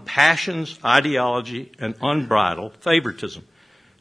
passions, ideology, and unbridled favoritism.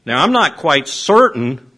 Now, I'm not quite certain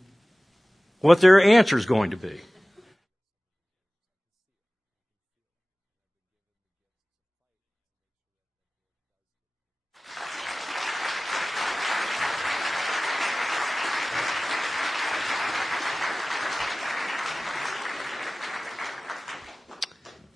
what their answer is going to be.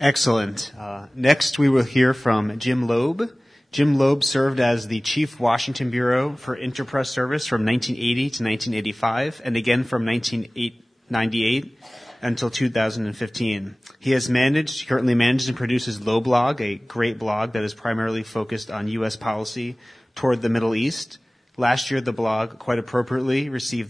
Excellent. Uh, next, we will hear from Jim Lobe. Jim Lobe served as the Chief Washington Bureau for Interpress Service from 1980 to 1985, and again from 1998 until 2015. He has managed, currently manages and produces LobeLog, a great blog that is primarily focused on U.S. policy toward the Middle East. Last year, the blog, quite appropriately, received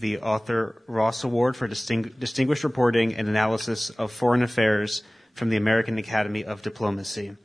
the Arthur Ross Award for Disting- Distinguished Reporting and Analysis of Foreign Affairs from the American Academy of Diplomacy.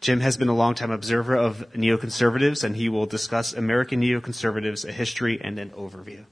Jim has been a longtime observer of neoconservatives, and he will discuss American neoconservatives, a history and an overview.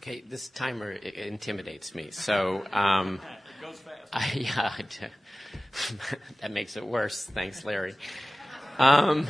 Okay, this timer intimidates me. So, um, it goes fast. I, yeah, that makes it worse. Thanks, Larry. Um,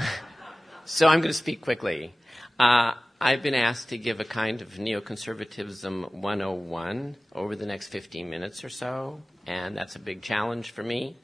so I'm going to speak quickly. Uh, I've been asked to give a kind of neoconservatism 101 over the next 15 minutes or so, and that's a big challenge for me.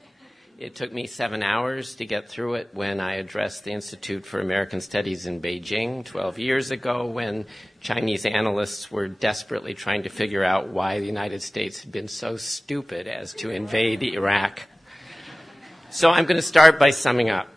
It took me seven hours to get through it when I addressed the Institute for American Studies in Beijing 12 years ago when Chinese analysts were desperately trying to figure out why the United States had been so stupid as to invade Iraq. So I'm going to start by summing up.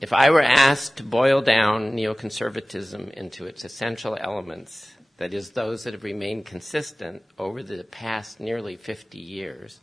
If I were asked to boil down neoconservatism into its essential elements, that is, those that have remained consistent over the past nearly 50 years,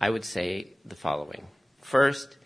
I would say the following. First,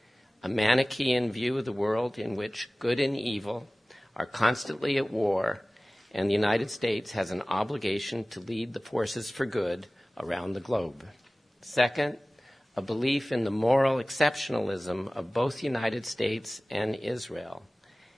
a Manichaean view of the world in which good and evil are constantly at war, and the United States has an obligation to lead the forces for good around the globe. Second, a belief in the moral exceptionalism of both the United States and Israel,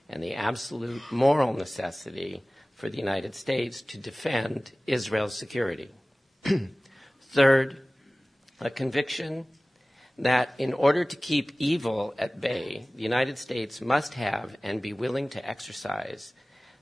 and the absolute moral necessity for the United States to defend Israel's security. Third, a conviction that in order to keep evil at bay, the United States must have and be willing to exercise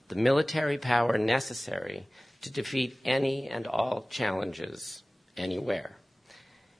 the military power necessary to defeat any and all challenges anywhere.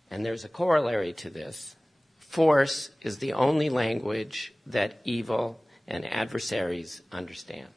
And there's a corollary to this. Force is the only language that evil and adversaries understand.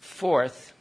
Fourth,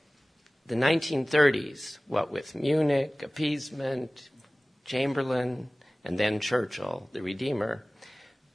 the 1930s, what with Munich, appeasement, Chamberlain, and then Churchill, the Redeemer,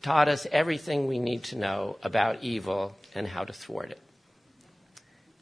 taught us everything we need to know about evil and how to thwart it.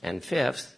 And fifth,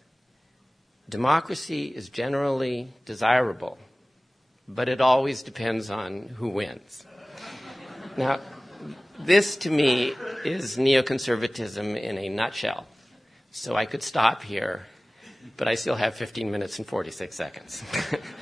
democracy is generally desirable but it always depends on who wins. Now, this to me is neoconservatism in a nutshell. So I could stop here, but I still have 15 minutes and 46 seconds.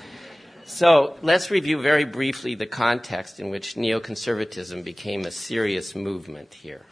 so let's review very briefly the context in which neoconservatism became a serious movement here.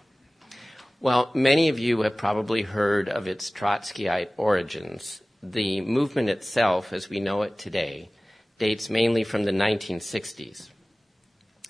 Well, many of you have probably heard of its Trotskyite origins. The movement itself, as we know it today, dates mainly from the 1960s.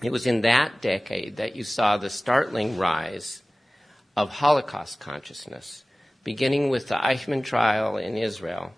It was in that decade that you saw the startling rise of Holocaust consciousness, beginning with the Eichmann trial in Israel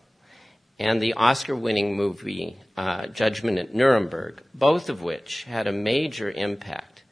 and the Oscar winning movie uh, Judgment at Nuremberg, both of which had a major impact,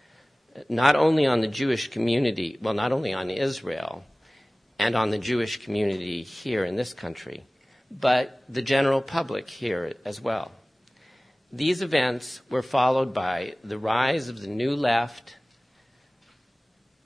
not only on the Jewish community, well, not only on Israel and on the Jewish community here in this country, but the general public here as well. These events were followed by the rise of the New Left,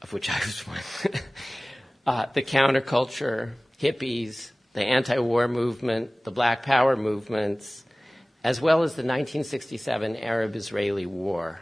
of which I was one, uh, the counterculture, hippies, the anti war movement, the Black Power movements, as well as the 1967 Arab Israeli War,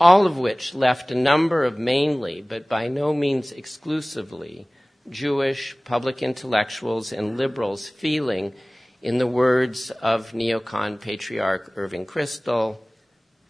all of which left a number of mainly, but by no means exclusively, Jewish public intellectuals and liberals feeling in the words of neocon patriarch Irving Kristol,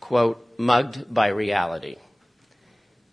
quote, mugged by reality.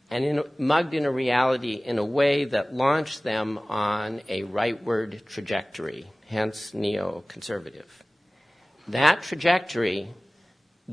And in, mugged in a reality in a way that launched them on a rightward trajectory, hence neoconservative. That trajectory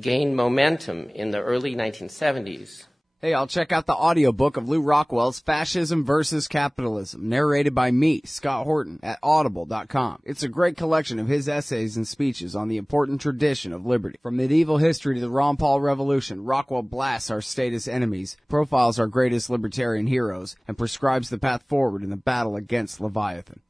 gained momentum in the early 1970s Hey, I'll check out the audiobook of Lew Rockwell's Fascism versus Capitalism, narrated by me, Scott Horton, at audible.com. It's a great collection of his essays and speeches on the important tradition of liberty. From medieval history to the Ron Paul Revolution, Rockwell blasts our statist enemies, profiles our greatest libertarian heroes, and prescribes the path forward in the battle against Leviathan.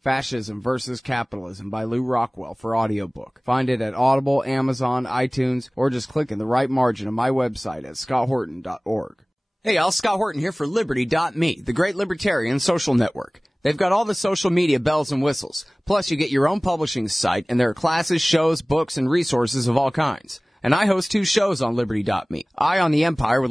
Fascism versus Capitalism by Lew Rockwell for audiobook. Find it at Audible, Amazon, iTunes, or just click in the right margin of my website at scotthorton.org. Hey, Al Scott Horton here for Liberty.me, the great libertarian social network. They've got all the social media bells and whistles. Plus, you get your own publishing site, and there are classes, shows, books, and resources of all kinds. And I host two shows on Liberty.me. I on the Empire with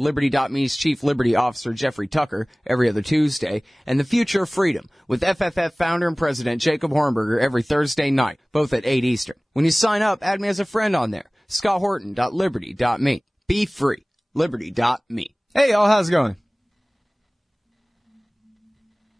Liberty.me's Chief Liberty Officer Jeffrey Tucker every other Tuesday, and The Future of Freedom with FFF founder and president Jacob Hornberger every Thursday night, both at 8 Eastern. When you sign up, add me as a friend on there. ScottHorton.Liberty.me. Be free. Liberty.me. Hey y'all, how's it going?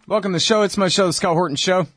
Welcome to the show. It's my show, the Scott Horton Show.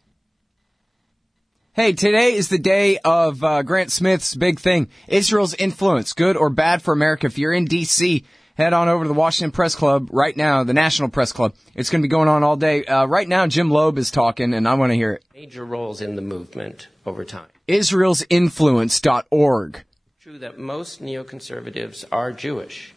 Hey, today is the day of uh, Grant Smith's big thing, Israel's influence, good or bad for America. If you're in D.C., head on over to the Washington Press Club right now, the National Press Club. It's going to be going on all day. Uh, right now, Jim Lobe is talking, and I want to hear it. Major roles in the movement over time. Israel's Israel'sInfluence.org. True that most neoconservatives are Jewish,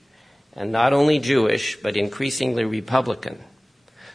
and not only Jewish, but increasingly Republican.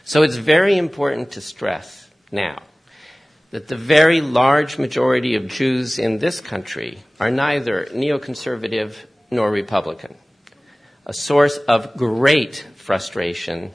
So it's very important to stress now that the very large majority of Jews in this country are neither neoconservative nor Republican, a source of great frustration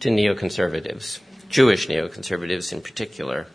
to neoconservatives, Jewish neoconservatives in particular,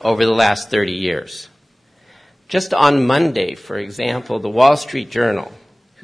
over the last 30 years. Just on Monday, for example, the Wall Street Journal,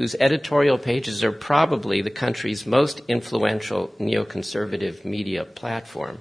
whose editorial pages are probably the country's most influential neoconservative media platform,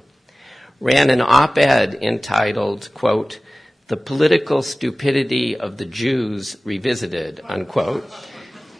ran an op-ed entitled, quote, The Political Stupidity of the Jews Revisited, unquote,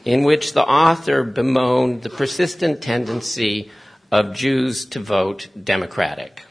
in which the author bemoaned the persistent tendency of Jews to vote Democratic,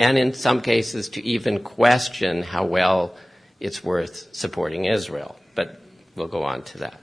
and in some cases to even question how well it's worth supporting Israel. But we'll go on to that.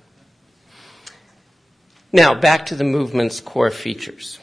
Now, back to the movement's core features.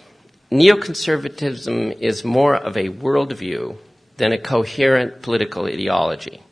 Neoconservatism is more of a worldview than a coherent political ideology.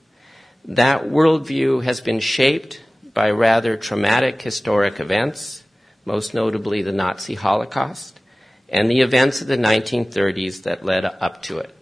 That worldview has been shaped by rather traumatic historic events, most notably the Nazi Holocaust, and the events of the 1930s that led up to it.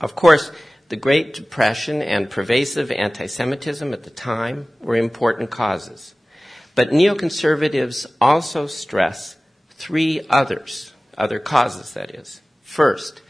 Of course, the Great Depression and pervasive anti Semitism at the time were important causes. But neoconservatives also stress three others, other causes, that is. First,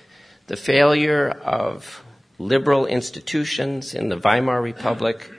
the failure of liberal institutions in the Weimar Republic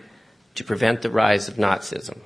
to prevent the rise of Nazism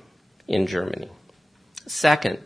in Germany. Second,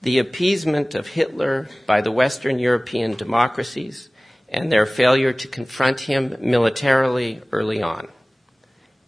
the appeasement of Hitler by the Western European democracies and their failure to confront him militarily early on.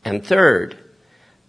And third,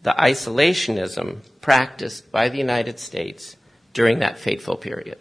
the isolationism practiced by the United States during that fateful period.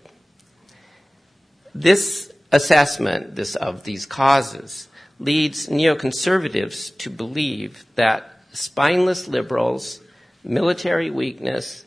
This assessment this, of these causes leads neoconservatives to believe that spineless liberals, military weakness,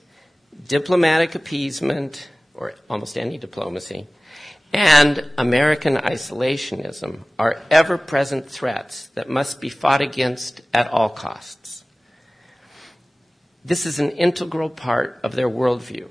diplomatic appeasement, or almost any diplomacy, and American isolationism are ever present threats that must be fought against at all costs. This is an integral part of their worldview,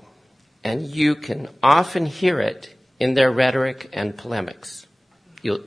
and you can often hear it in their rhetoric and polemics. You're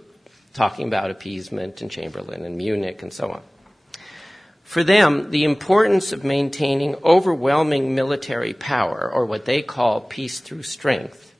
talking about appeasement and Chamberlain and Munich and so on. For them, the importance of maintaining overwhelming military power, or what they call peace through strength,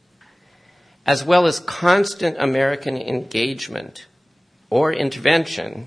as well as constant American engagement or intervention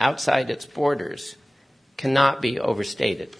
outside its borders, cannot be overstated.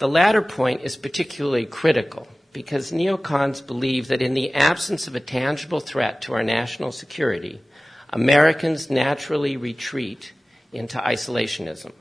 The latter point is particularly critical because neocons believe that in the absence of a tangible threat to our national security, Americans naturally retreat into isolationism.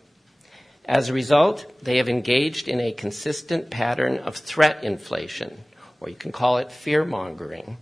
As a result, they have engaged in a consistent pattern of threat inflation, or you can call it fear mongering,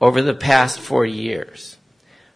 over the past 40 years.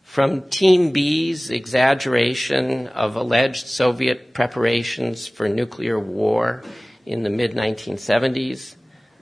From Team B's exaggeration of alleged Soviet preparations for nuclear war in the mid 1970s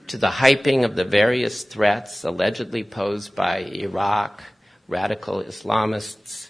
to the hyping of the various threats allegedly posed by Iraq, radical Islamists,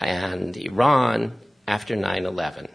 and Iran after 9 11.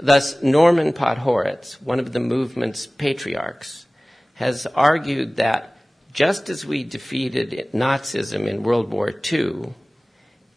Thus, Norman Podhoretz, one of the movement's patriarchs, has argued that just as we defeated Nazism in World War II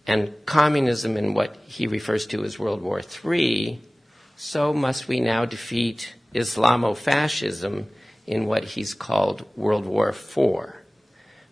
and communism in what he refers to as World War III, so must we now defeat Islamofascism in what he's called World War IV.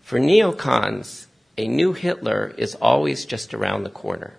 For neocons, a new Hitler is always just around the corner,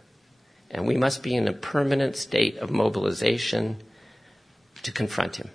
and we must be in a permanent state of mobilization to confront him.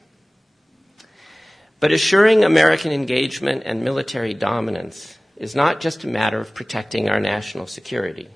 But assuring American engagement and military dominance is not just a matter of protecting our national security.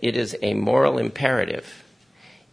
It is a moral imperative.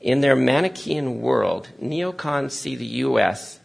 In their Manichaean world, neocons see the U.S.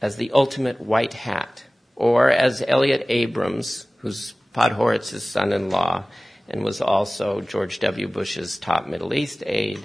as the ultimate white hat, or as Elliott Abrams, who's Podhoretz's son in law and was also George W. Bush's top Middle East aide,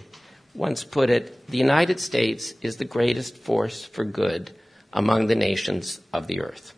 once put it, the United States is the greatest force for good among the nations of the earth.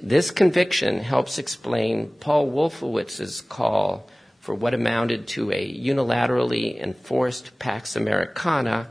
This conviction helps explain Paul Wolfowitz's call for what amounted to a unilaterally enforced Pax Americana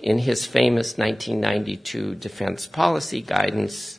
in his famous 1992 defense policy guidance,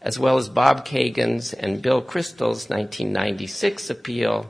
as well as Bob Kagan's and Bill Kristol's 1996 appeal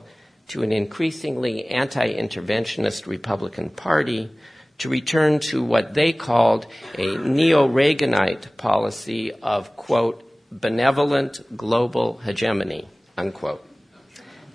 to an increasingly anti interventionist Republican Party to return to what they called a neo Reaganite policy of, quote, benevolent global hegemony, unquote.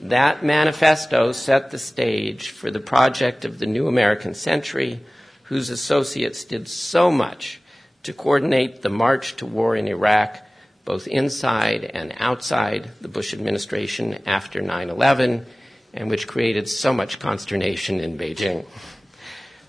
That manifesto set the stage for the project of the new American century, whose associates did so much to coordinate the march to war in Iraq, both inside and outside the Bush administration after 9 11, and which created so much consternation in Beijing.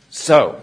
So,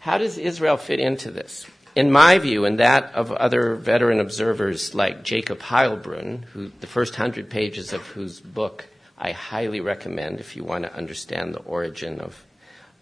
how does Israel fit into this? In my view, and that of other veteran observers like Jacob Heilbrunn, who the first hundred pages of whose book I highly recommend if you want to understand the origin of,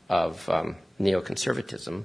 of um, neoconservatism,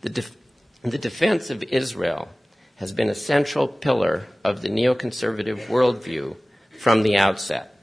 the, def- the defense of Israel has been a central pillar of the neoconservative worldview from the outset.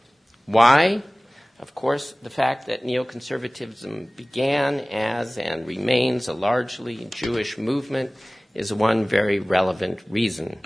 Why? Of course, the fact that neoconservatism began as and remains a largely Jewish movement is one very relevant reason.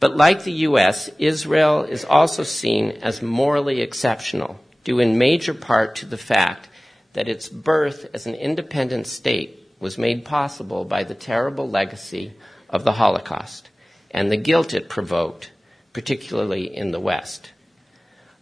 But like the U.S., Israel is also seen as morally exceptional, due in major part to the fact that its birth as an independent state was made possible by the terrible legacy of the Holocaust and the guilt it provoked, particularly in the West.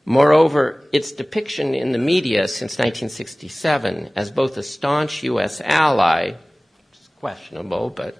Moreover, its depiction in the media since 1967 as both a staunch U.S. ally, questionable, but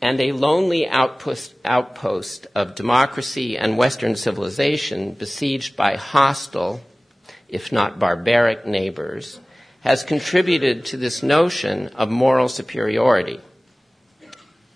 and a lonely outpost, outpost of democracy and Western civilization besieged by hostile, if not barbaric, neighbors, has contributed to this notion of moral superiority.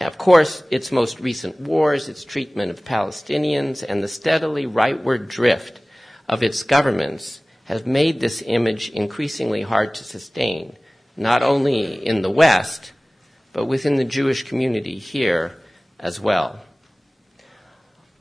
Of course, its most recent wars, its treatment of Palestinians, and the steadily rightward drift of its governments have made this image increasingly hard to sustain, not only in the West, but within the Jewish community here as well.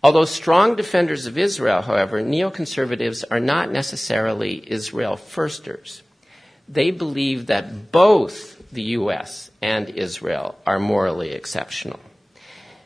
Although strong defenders of Israel, however, neoconservatives are not necessarily Israel firsters. They believe that both the U.S. and Israel are morally exceptional.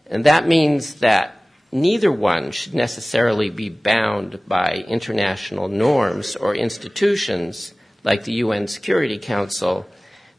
And that means that neither one should necessarily be bound by international norms or institutions like the UN Security Council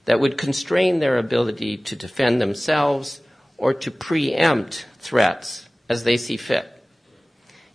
that would constrain their ability to defend themselves or to preempt threats as they see fit.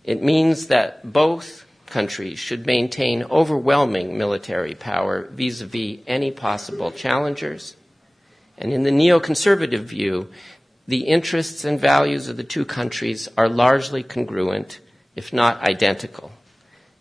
It means that both countries should maintain overwhelming military power vis a vis any possible challengers. And in the neoconservative view, the interests and values of the two countries are largely congruent, if not identical.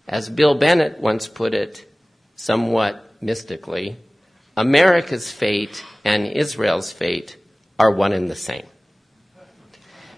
As Bill Bennett once put it, somewhat mystically, America's fate and Israel's fate are one and the same.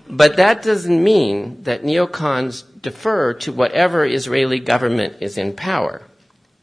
But that doesn't mean that neocons defer to whatever Israeli government is in power.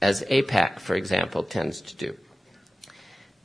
as AIPAC, for example, tends to do.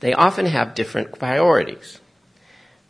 They often have different priorities.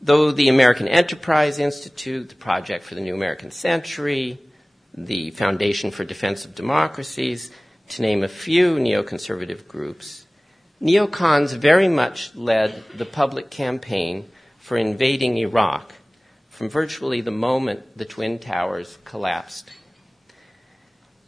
Though the American Enterprise Institute, the Project for the New American Century, the Foundation for Defense of Democracies, to name a few neoconservative groups, neocons very much led the public campaign for invading Iraq from virtually the moment the Twin Towers collapsed.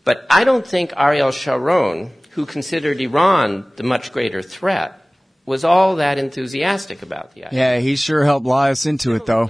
But I don't think Ariel Sharon, who considered Iran the much greater threat, was all that enthusiastic about the idea. Yeah, he sure helped lie us into it, though.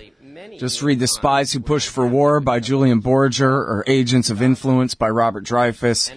Just read The Spies Who Push for War by Julian Borger or Agents of Influence by Robert Dreyfuss.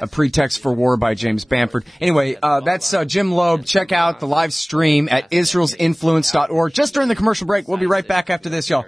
A Pretext for War by James Bamford. Anyway, uh, that's uh, Jim Lobe. Check out the live stream at israelsinfluence.org. Just during the commercial break. We'll be right back after this, y'all.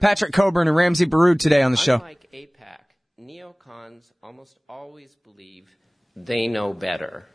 Patrick Cockburn and Ramzy Baroud today on the show. Unlike AIPAC, neocons almost always believe they know better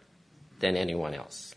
than anyone else.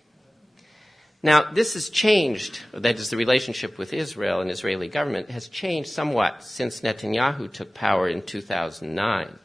Now, this has changed, that is, the relationship with Israel and Israeli government has changed somewhat since Netanyahu took power in 2009,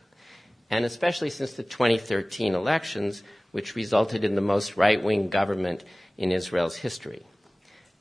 and especially since the 2013 elections, which resulted in the most right wing government in Israel's history.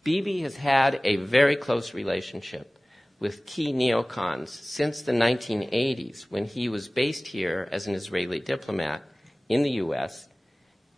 Bibi has had a very close relationship with key neocons since the 1980s when he was based here as an Israeli diplomat in the U.S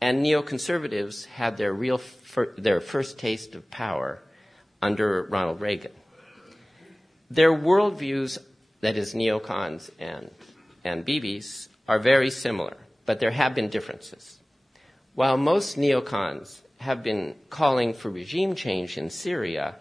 and neoconservatives had their real fir- their first taste of power under Ronald Reagan. Their worldviews, that is, neocons and and Bibis, are very similar, but there have been differences. While most neocons have been calling for regime change in Syria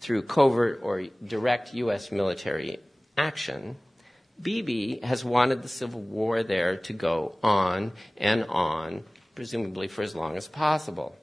through covert or direct U.S. military action, Bibi has wanted the civil war there to go on and on presumably for as long as possible.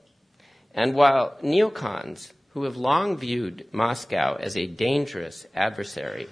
And while neocons, who have long viewed Moscow as a dangerous adversary,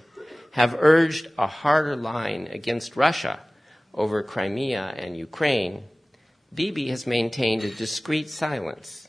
have urged a harder line against Russia over Crimea and Ukraine, Bibi has maintained a discreet silence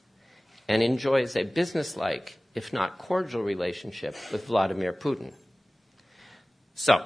and enjoys a businesslike, if not cordial, relationship with Vladimir Putin. So,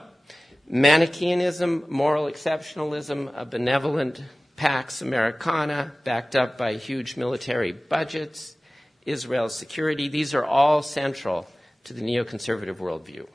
Manichaeanism, moral exceptionalism, a benevolent Pax Americana, backed up by huge military budgets, Israel's security, these are all central to the neoconservative worldview.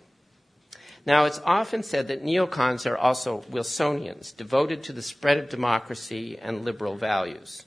Now, it's often said that neocons are also Wilsonians, devoted to the spread of democracy and liberal values.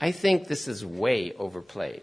I think this is way overplayed.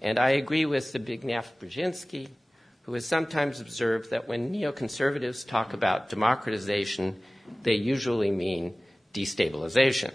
And I agree with Zbigniew Brzezinski, who has sometimes observed that when neoconservatives talk about democratization, they usually mean destabilization.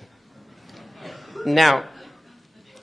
Now,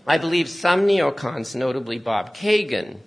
I believe some neocons, notably Bob Kagan,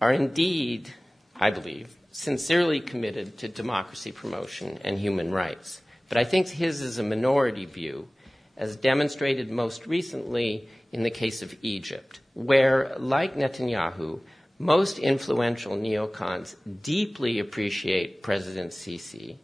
are indeed, I believe, sincerely committed to democracy promotion and human rights. But I think his is a minority view, as demonstrated most recently in the case of Egypt, where, like Netanyahu, most influential neocons deeply appreciate President Sisi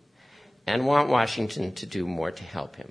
and want Washington to do more to help him.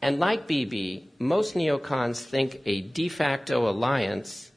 And like Bibi, most neocons think a de facto alliance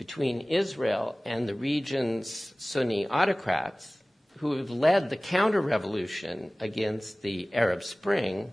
between Israel and the region's Sunni autocrats who have led the counter revolution against the Arab Spring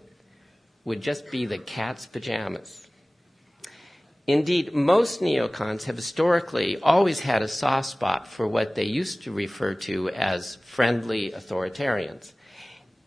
would just be the cat's pajamas. Indeed, most neocons have historically always had a soft spot for what they used to refer to as friendly authoritarians.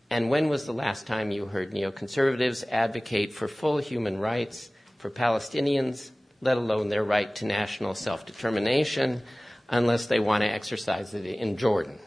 And when was the last time you heard neoconservatives advocate for full human rights for Palestinians, let alone their right to national self determination, unless they want to exercise it in Jordan?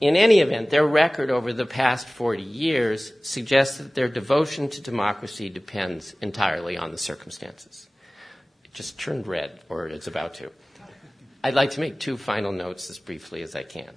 In any event, their record over the past 40 years suggests that their devotion to democracy depends entirely on the circumstances. It just turned red, or it's about to. I'd like to make two final notes as briefly as I can.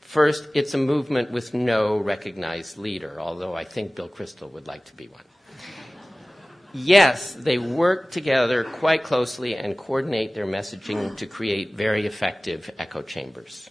First, it's a movement with no recognized leader, although I think Bill Kristol would like to be one. Yes, they work together quite closely and coordinate their messaging to create very effective echo chambers.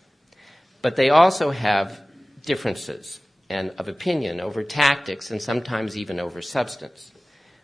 But they also have differences and of opinion over tactics and sometimes even over substance.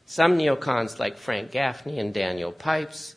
Some neocons like Frank Gaffney and Daniel Pipes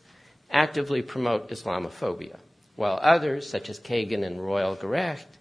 actively promote Islamophobia, while others, such as Kagan and Reuel Gerecht,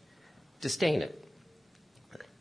disdain it.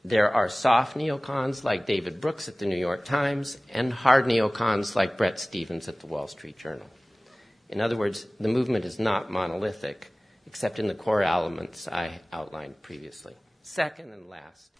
There are soft neocons like David Brooks at the New York Times and hard neocons like Bret Stephens at the Wall Street Journal. In other words, the movement is not monolithic, except in the core elements I outlined previously. Second and last.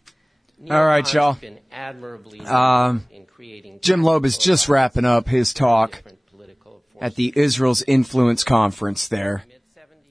All right, y'all. have been admirably Um, in creating Jim Lobe is just wrapping up his talk at the Israel's Influence Conference there.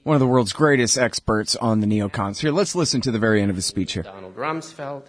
One of the world's greatest experts on the neocons. Here, let's listen to the very end of his speech here. Donald Rumsfeld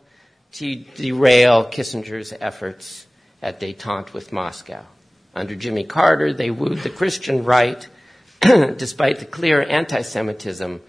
to derail Kissinger's efforts at detente with Moscow. Under Jimmy Carter, they wooed the Christian right despite the clear anti Semitism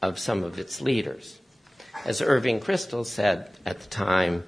of some of its leaders. As Irving Kristol said at the time,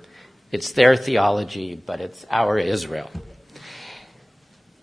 it's their theology, but it's our Israel.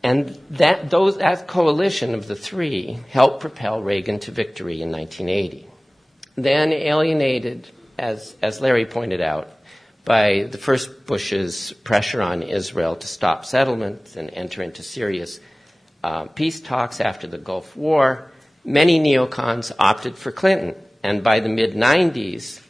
And that, those, that coalition of the three helped propel Reagan to victory in 1980. Then alienated, as, as Larry pointed out, by the first Bush's pressure on Israel to stop settlements and enter into serious uh, peace talks after the Gulf War, many neocons opted for Clinton. And by the mid 90s,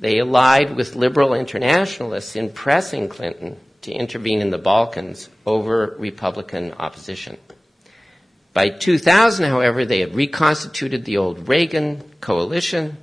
they allied with liberal internationalists in pressing Clinton to intervene in the Balkans over Republican opposition. By 2000, however, they had reconstituted the old Reagan coalition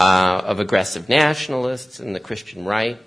uh, of aggressive nationalists and the Christian right.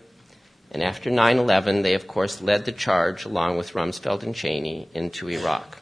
And after 9 11, they, of course, led the charge, along with Rumsfeld and Cheney, into Iraq.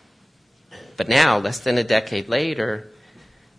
But now, less than a decade later,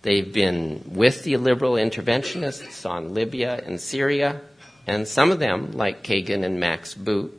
they've been with the liberal interventionists on Libya and Syria, and some of them, like Kagan and Max Boot,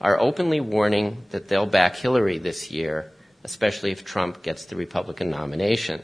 are openly warning that they'll back Hillary this year, especially if Trump gets the Republican nomination.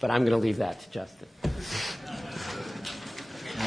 But I'm going to leave that to Justin. All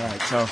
right, so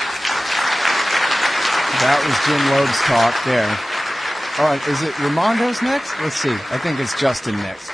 that was Jim Lobe's talk there. All right, is it Raimondo's next? Let's see. I think it's Justin next.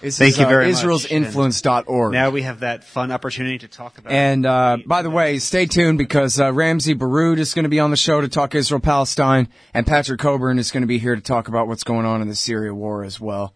This Thank is, you uh, very much. Israel'sInfluence.org. Now we have that fun opportunity to talk about. And uh, by the way, stay tuned because uh, Ramzy Baroud is going to be on the show to talk Israel Palestine, and Patrick Cockburn is going to be here to talk about what's going on in the Syria war as well.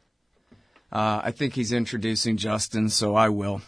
Uh, I think he's introducing Justin, so I will.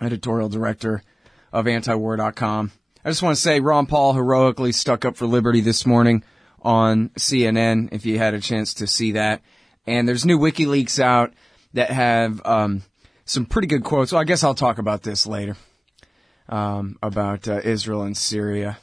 Editorial director of antiwar.com. I just want to say Ron Paul heroically stuck up for liberty this morning on CNN, if you had a chance to see that. And there's new WikiLeaks out that have um, some pretty good quotes. Well, I guess I'll talk about this later um, about uh, Israel and Syria.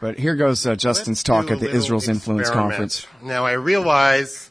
But here goes uh, Justin's Let's talk at the Israel's Influence. Conference. Now, I realize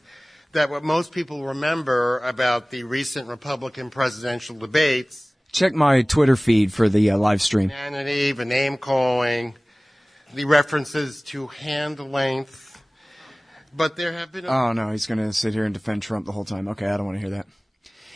that what most people remember about the recent Republican presidential debates Check my Twitter feed for the uh, live stream. vanity, the name calling, the references to hand length. But there have been. Oh no, he's gonna sit here and defend Trump the whole time. Okay, I don't want to hear that.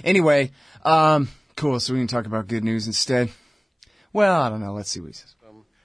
Anyway, um, cool. So we can talk about good news instead. Well, I don't know. Let's see what he says.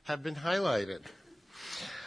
have been highlighted.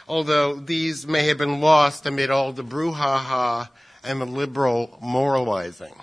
Although these may have been lost amid all the brouhaha and the liberal moralizing.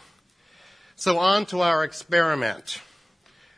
So on to our experiment.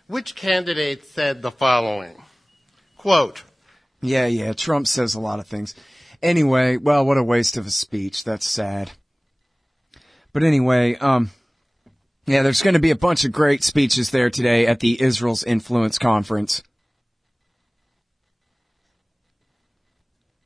Which candidate said the following? Quote, Yeah, yeah. Trump says a lot of things. Anyway, well, what a waste of a speech. That's sad. But anyway, um, yeah, there's going to be a bunch of great speeches there today at the Israel's Influence Conference.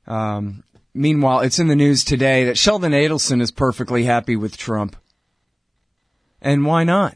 Um, meanwhile, it's in the news today that Sheldon Adelson is perfectly happy with Trump. And why not?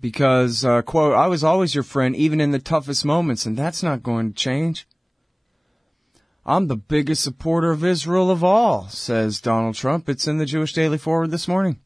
Because, uh, quote, I was always your friend even in the toughest moments, and that's not going to change. I'm the biggest supporter of Israel of all, says Donald Trump. It's in the Jewish Daily Forward this morning.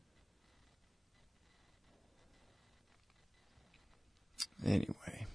Anyway.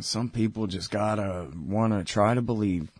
Some people just gotta wanna try to believe.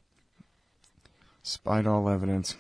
Despite all evidence.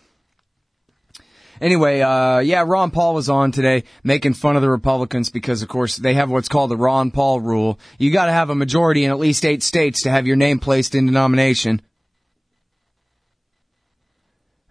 Anyway, uh, yeah, Ron Paul was on today making fun of the Republicans because, of course, they have what's called the Ron Paul rule. You gotta have a majority in at least eight states to have your name placed in the nomination.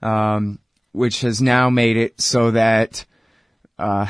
Um, which has now made it so that, uh,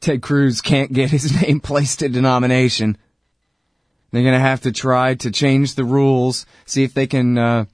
Ted Cruz can't get his name placed in nomination. They're gonna have to try to change the rules, see if they can, uh,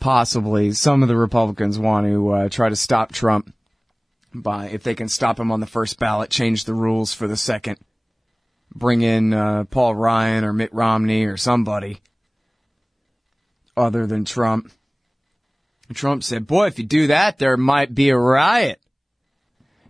possibly some of the Republicans want to uh, try to stop Trump by if they can stop him on the first ballot, change the rules for the second bring in uh, Paul Ryan or Mitt Romney or somebody other than Trump. Trump said, boy, if you do that, there might be a riot.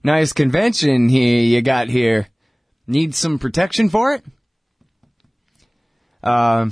Nice convention here you got here. Need some protection for it? Uh,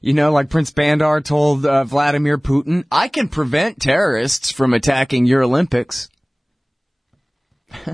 you know, like Prince Bandar told uh, Vladimir Putin, I can prevent terrorists from attacking your Olympics.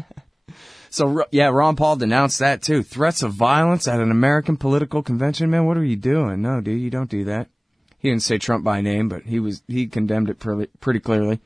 so, yeah, Ron Paul denounced that too. Threats of violence at an American political convention, man, what are you doing? No, dude, you don't do that. He didn't say Trump by name, but he was he condemned it pretty, pretty clearly.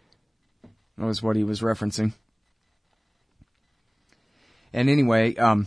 That was what he was referencing. And anyway, um,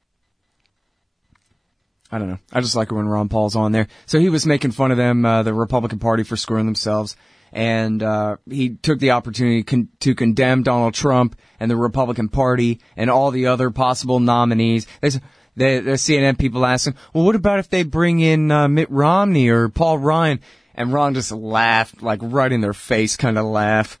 I don't know. I just like it when Ron Paul's on there. So he was making fun of them, uh, the Republican Party for screwing themselves. And, uh, he took the opportunity con- to condemn Donald Trump and the Republican Party and all the other possible nominees. They said, the, the CNN people asked him, well, what about if they bring in uh, Mitt Romney or Paul Ryan? And Ron just laughed, like right in their face kind of laugh.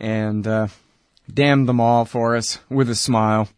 And, uh, damned them all for us with a smile.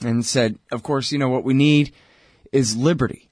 And said, of course, you know what we need is liberty.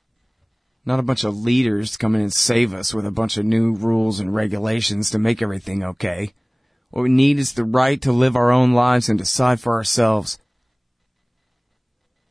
Not a bunch of leaders come in and save us with a bunch of new rules and regulations to make everything okay. What we need is the right to live our own lives and decide for ourselves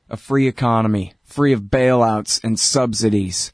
a free economy, free of bailouts and subsidies.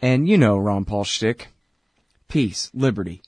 And you know Ron Paul shtick. Peace, liberty.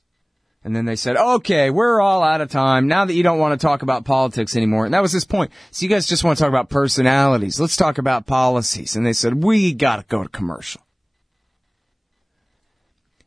And then they said, okay, we're all out of time now that you don't want to talk about politics anymore. And that was his point. So you guys just want to talk about personalities. Let's talk about policies. And they said, we gotta go to commercial.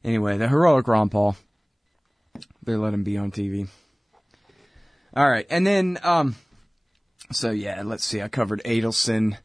Anyway, the heroic Ron Paul. They let him be on TV. Alright, and then, um, so yeah, let's see. I covered Adelson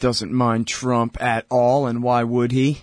doesn't mind Trump at all, and why would he?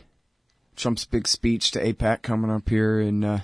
Trump's big speech to AIPAC coming up here in uh,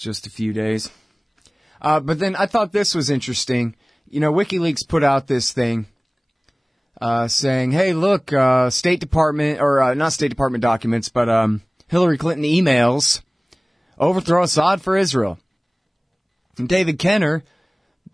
just a few days. Uh, but then I thought this was interesting. You know, WikiLeaks put out this thing uh, saying, "Hey, look, uh, State Department or uh, not State Department documents, but um, Hillary Clinton emails overthrow Assad for Israel." And David Kenner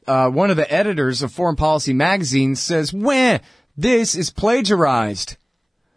uh, one of the editors of Foreign Policy magazine says, "When this is plagiarized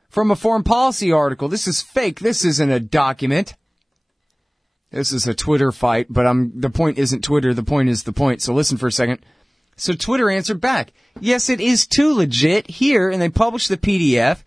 from a foreign policy article. This is fake. This isn't a document." This is a Twitter fight, but I'm, the point isn't Twitter. The point is the point. So listen for a second. So Twitter answered back, yes, it is too legit here, and they published the PDF.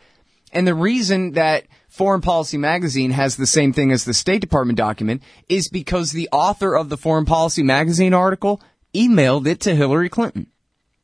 And the reason that Foreign Policy Magazine has the same thing as the State Department document is because the author of the Foreign Policy Magazine article emailed it to Hillary Clinton.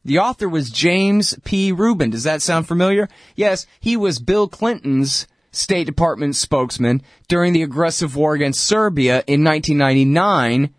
The author was James P. Rubin. Does that sound familiar? Yes, he was Bill Clinton's State Department spokesman during the aggressive war against Serbia in 1999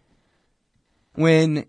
when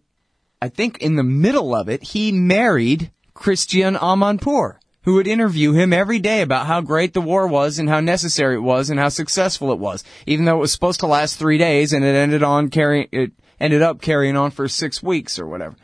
I think in the middle of it, he married Christiane Amanpour, who would interview him every day about how great the war was and how necessary it was and how successful it was, even though it was supposed to last three days and it ended on carrying, it ended up carrying on for six weeks or whatever.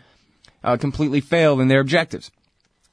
Uh, completely failed in their objectives.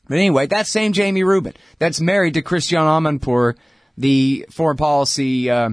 But anyway, that same Jamie Rubin, that's married to Christiane Amanpour, the foreign policy uh,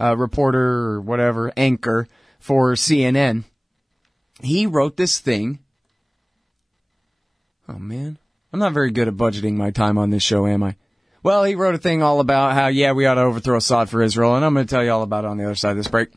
uh, reporter or whatever anchor for CNN. He wrote this thing. Oh man, I'm not very good at budgeting my time on this show, am I? Well, he wrote a thing all about how yeah we ought to overthrow Assad for Israel, and I'm going to tell you all about it on the other side of this break.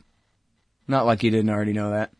Not like you didn't already know that.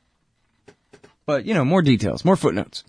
But, you know, more details, more footnotes.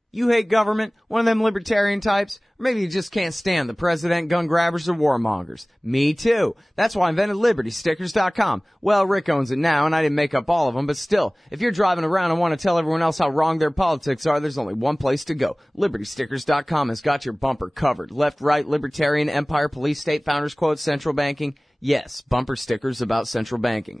You hate government, one of them libertarian types, or maybe you just can't stand the president, gun grabbers, or warmongers. Me too. That's why I invented LibertyStickers.com. Well, Rick owns it now, and I didn't make up all of them, but still, if you're driving around and want to tell everyone else how wrong their politics are, there's only one place to go. LibertyStickers.com has got your bumper covered. Left, right, libertarian, empire, police, state, founders quote, central banking. Yes, bumper stickers about central banking.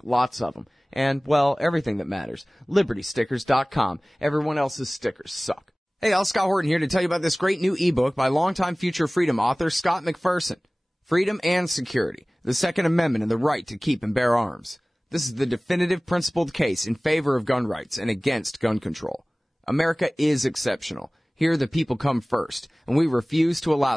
Lots of them. And, well, everything that matters. LibertyStickers.com. Everyone else's stickers suck. Hey, Al Scott Horton here to tell you about this great new ebook by longtime future freedom author Scott McPherson. Freedom and Security. The Second Amendment and the Right to Keep and Bear Arms. This is the definitive principled case in favor of gun rights and against gun control. America is exceptional. Here the people come first, and we refuse to allow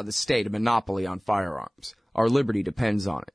the state a monopoly on firearms. Our liberty depends on it.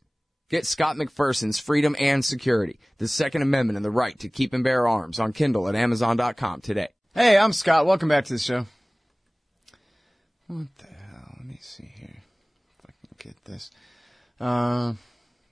Get Scott McPherson's Freedom and Security, the Second Amendment and the Right to Keep and Bear Arms on Kindle at Amazon.com today. Hey, I'm Scott. Welcome back to the show. What the hell? Let me see here. If I can get this. Uh,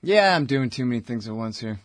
yeah, I'm doing too many things at once here.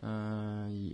Uh, yeah.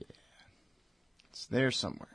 It's there somewhere.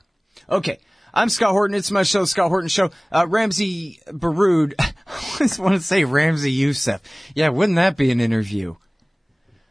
Okay. I'm Scott Horton. It's my show, Scott Horton Show. Uh, Ramzy Baroud. I always want to say Ramzi Yousef. Yeah, wouldn't that be an interview?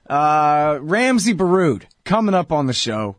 Uh, Ramzy Baroud coming up on the show.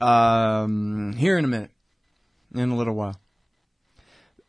Um, here in a minute. In a little while.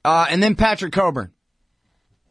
Uh, and then Patrick Cockburn.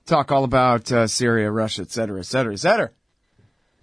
Talk all about, uh, Syria, Russia, et cetera, et cetera, et cetera.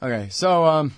Okay, so, um,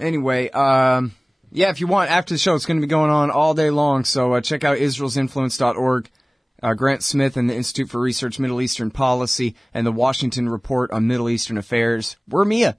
anyway, um, yeah, if you want, after the show, it's going to be going on all day long. So uh, check out israelsinfluence.org. Uh, Grant Smith and the Institute for Research Middle Eastern Policy and the Washington Report on Middle Eastern Affairs. We're Mia.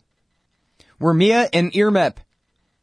We're Mia and IRMEP.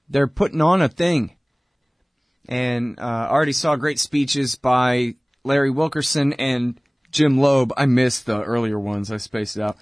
They're putting on a thing. And uh, already saw great speeches by Larry Wilkerson and Jim Lobe. I missed the earlier ones. I spaced it out.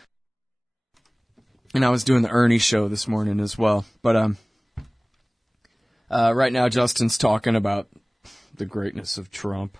And I was doing the Ernie show this morning as well. But um, uh, right now, Justin's talking about the greatness of Trump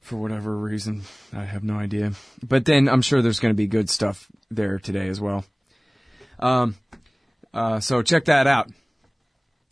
for whatever reason. I have no idea. But then I'm sure there's going to be good stuff there today as well. Um, uh, so check that out.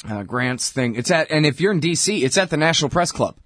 Uh, Grant's thing. It's at, and if you're in DC, it's at the National Press Club.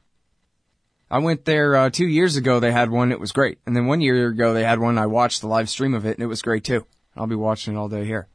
I went there uh, two years ago. They had one. It was great. And then one year ago they had one. I watched the live stream of it, and it was great too. I'll be watching it all day here.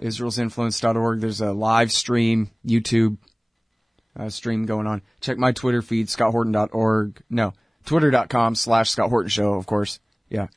Israel'sInfluence.org. There's a live stream YouTube uh, stream going on. Check my Twitter feed, ScottHorton.org. No, Twitter.com slash Scott Horton Show, of course. Yeah.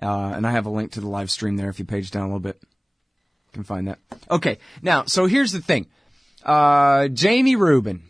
Uh, and I have a link to the live stream there if you page down a little bit. Can find that. Okay. Now, so here's the thing. Uh, Jamie Rubin,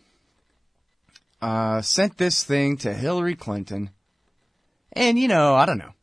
uh, sent this thing to Hillary Clinton. And, you know, I don't know.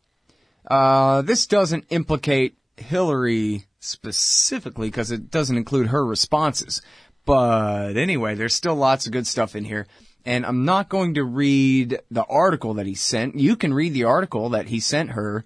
Uh, this doesn't implicate Hillary specifically because it doesn't include her responses. But anyway, there's still lots of good stuff in here. And I'm not going to read the article that he sent. You can read the article that he sent her,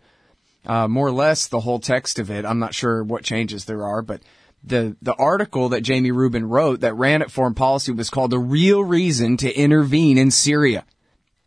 uh, more or less the whole text of it. I'm not sure what changes there are, but the, the article that Jamie Rubin wrote that ran at foreign policy was called The Real Reason to Intervene in Syria.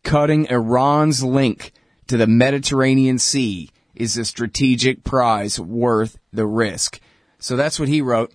Cutting Iran's link to the Mediterranean Sea is a strategic prize worth the risk. So that's what he wrote.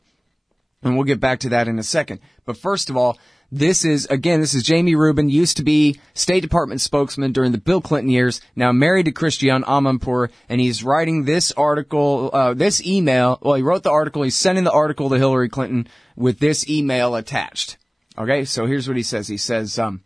And we'll get back to that in a second. But first of all, this is, again, this is Jamie Rubin, used to be State Department spokesman during the Bill Clinton years, now married to Christiane Amanpour, and he's writing this article, uh, this email, well, he wrote the article, he's sending the article to Hillary Clinton with this email attached. Okay, so here's what he says. He says, um,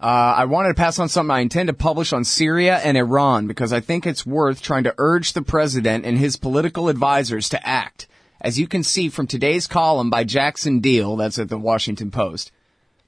uh, I wanted to pass on something I intend to publish on Syria and Iran because I think it's worth trying to urge the president and his political advisors to act. As you can see from today's column by Jackson Diehl, that's at the Washington Post,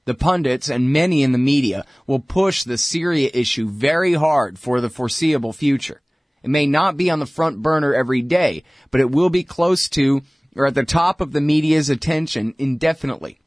the pundits and many in the media will push the Syria issue very hard for the foreseeable future. It may not be on the front burner every day, but it will be close to or at the top of the media's attention indefinitely.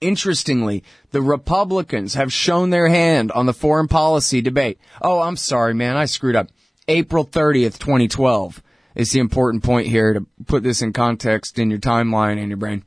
Interestingly, the Republicans have shown their hand on the foreign policy debate. Oh, I'm sorry, man. I screwed up. April 30th, 2012 is the important point here to put this in context in your timeline in your brain.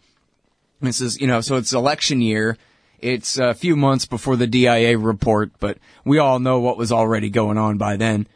This is, you know, so it's election year. It's a few months before the DIA report, but we all know what was already going on by then.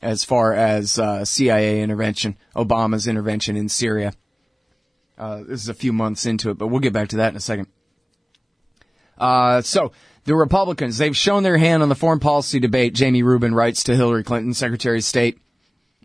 As far as uh, CIA intervention, Obama's intervention in Syria. Uh, this is a few months into it, but we'll get back to that in a second. Uh, so the Republicans, they've shown their hand on the foreign policy debate, Jamie Rubin writes to Hillary Clinton, Secretary of State,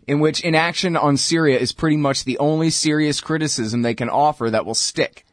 in which inaction on Syria is pretty much the only serious criticism they can offer that will stick.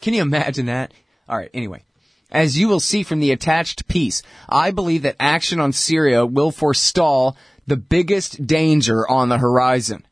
Can you imagine that? Alright, anyway. As you will see from the attached piece, I believe that action on Syria will forestall the biggest danger on the horizon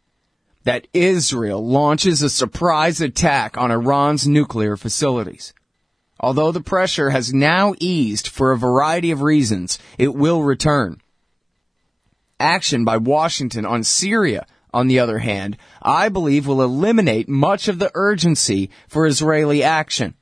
that Israel launches a surprise attack on Iran's nuclear facilities. Although the pressure has now eased for a variety of reasons, it will return. Action by Washington on Syria, on the other hand, I believe will eliminate much of the urgency for Israeli action.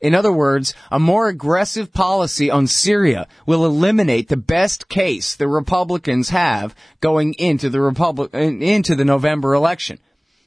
In other words, a more aggressive policy on Syria will eliminate the best case the Republicans have going into the Republic, into the November election.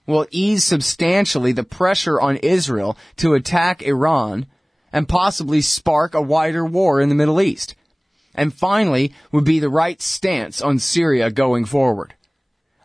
Will ease substantially the pressure on Israel to attack Iran and possibly spark a wider war in the Middle East. And finally, would be the right stance on Syria going forward.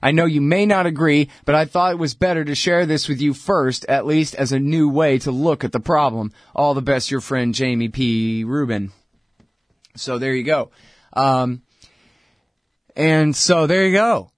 I know you may not agree, but I thought it was better to share this with you first, at least as a new way to look at the problem. All the best, your friend Jamie P. Rubin. So there you go. Um, and so there you go.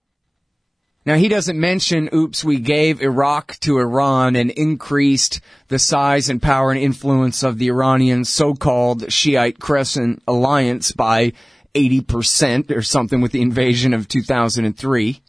Now he doesn't mention, oops, we gave Iraq to Iran and increased the size and power and influence of the Iranian so-called Shiite Crescent Alliance by 80% or something with the invasion of 2003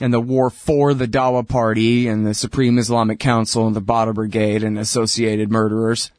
and the war for the Dawa Party and the Supreme Islamic Council and the Badr Brigade and associated murderers.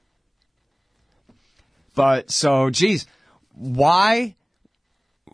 But so, geez, why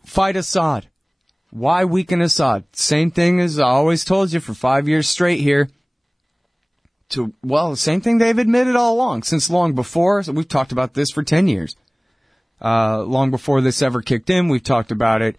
fight Assad? Why weaken Assad? Same thing as I always told you for five years straight here. To, well, same thing they've admitted all along, since long before. So we've talked about this for 10 years. Uh, long before this ever kicked in, we've talked about it,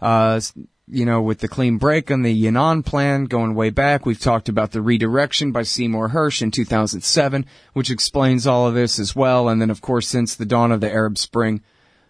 uh, you know, with the clean break on the Yinon plan going way back. We've talked about the redirection by Seymour Hersh in 2007, which explains all of this as well. And then, of course, since the dawn of the Arab Spring,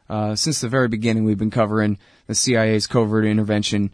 uh, since the very beginning, we've been covering the CIA's covert intervention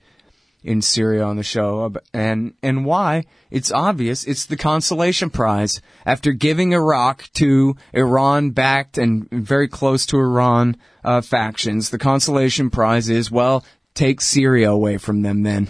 in Syria on the show. And, and why? It's obvious. It's the consolation prize. After giving Iraq to Iran backed and very close to Iran, uh, factions, the consolation prize is, well, take Syria away from them then.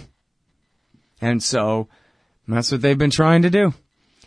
And so that's what they've been trying to do.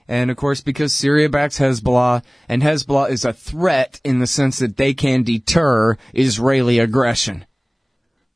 And of course, because Syria backs Hezbollah, and Hezbollah is a threat in the sense that they can deter Israeli aggression.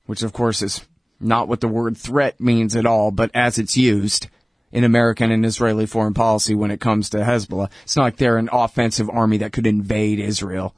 Which of course is not what the word threat means at all, but as it's used in American and Israeli foreign policy when it comes to Hezbollah. It's not like they're an offensive army that could invade Israel.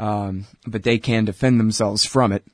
Um, but they can defend themselves from it.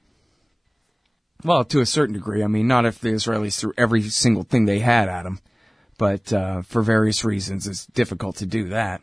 Well, to a certain degree. I mean, not if the Israelis threw every single thing they had at them, but uh, for various reasons, it's difficult to do that.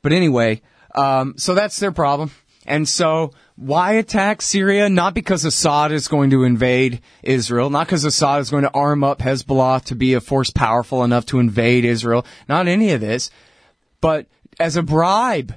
But anyway, um, so that's their problem. And so, why attack Syria? Not because Assad is going to invade Israel, not because Assad is going to arm up Hezbollah to be a force powerful enough to invade Israel, not any of this, but as a bribe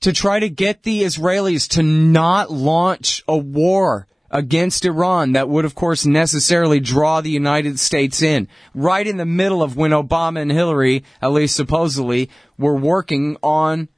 to try to get the Israelis to not launch a war against Iran that would, of course, necessarily draw the United States in. Right in the middle of when Obama and Hillary, at least supposedly, were working on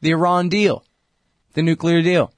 the Iran deal, the nuclear deal,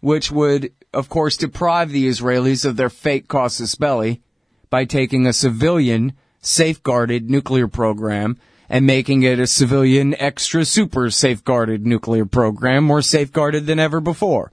which would, of course, deprive the Israelis of their fake casus belli by taking a civilian, safeguarded nuclear program and making it a civilian, extra super safeguarded nuclear program, more safeguarded than ever before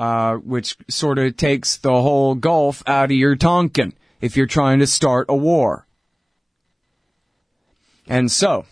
uh, which sort of takes the whole Gulf out of your Tonkin if you're trying to start a war. And so,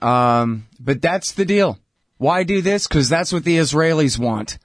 um, but that's the deal. Why do this? Because that's what the Israelis want.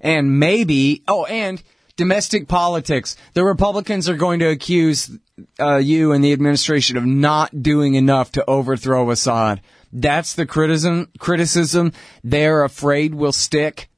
And maybe, oh, and domestic politics. The Republicans are going to accuse uh, you and the administration of not doing enough to overthrow Assad. That's the criticism. Criticism they're afraid will stick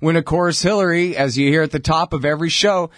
when of course Hillary, as you hear at the top of every show,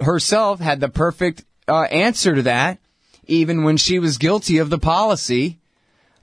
herself had the perfect uh, answer to that, even when she was guilty of the policy.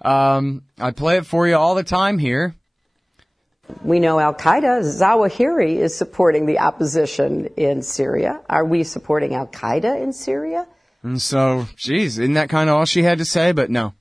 Um, I play it for you all the time here. We know Al Qaeda, Zawahiri is supporting the opposition in Syria. Are we supporting Al Qaeda in Syria? And so, geez, isn't that kind of all she had to say? But no.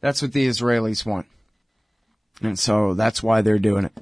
That's what the Israelis want. And so that's why they're doing it.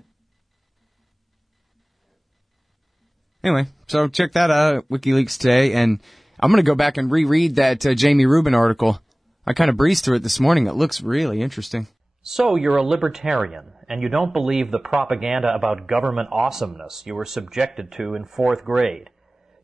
Anyway, so check that out, WikiLeaks today, and I'm going to go back and reread that uh, Jamie Rubin article. I kind of breezed through it this morning. It looks really interesting. So you're a libertarian, and you don't believe the propaganda about government awesomeness you were subjected to in fourth grade.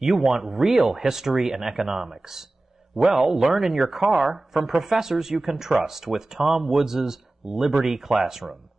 You want real history and economics. Well, learn in your car from professors you can trust with Tom Woods' Liberty Classroom.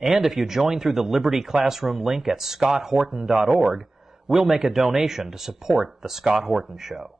And if you join through the Liberty Classroom link at scotthorton.org, we'll make a donation to support The Scott Horton Show.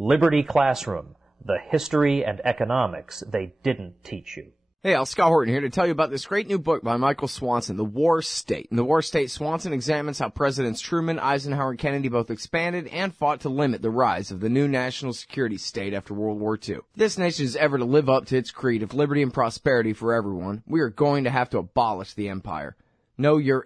Liberty Classroom, the history and economics they didn't teach you. Hey, Al Scott Horton here to tell you about this great new book by Michael Swanson, The War State. In The War State, Swanson examines how Presidents Truman, Eisenhower, and Kennedy both expanded and fought to limit the rise of the new national security state after World War II. This nation is ever to live up to its creed of liberty and prosperity for everyone, we are going to have to abolish the empire. Know your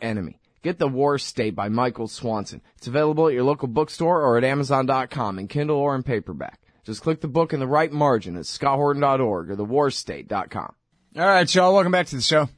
enemy. Get The War State by Michael Swanson. It's available at your local bookstore or at Amazon.com in Kindle or in paperback. Just click the book in the right margin at scotthorton.org or thewarstate.com. All right, y'all. Welcome back to the show.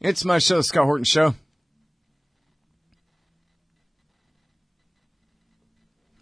It's my show, Scott Horton Show.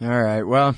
All right, well, a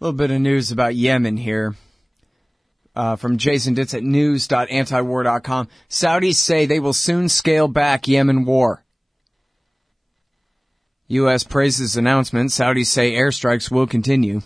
little bit of news about Yemen here. Uh, from Jason Ditz at news.antiwar.com. Saudis say they will soon scale back Yemen war. U.S. praises announcement. Saudis say airstrikes will continue.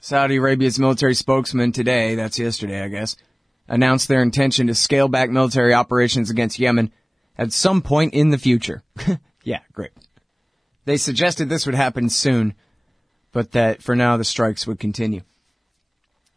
Saudi Arabia's military spokesman today, that's yesterday, I guess, announced their intention to scale back military operations against Yemen at some point in the future. yeah, great. They suggested this would happen soon, but that for now the strikes would continue.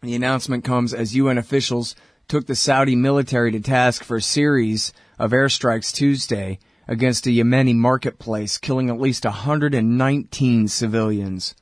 The announcement comes as UN officials took the Saudi military to task for a series of airstrikes Tuesday against a Yemeni marketplace, killing at least 119 civilians.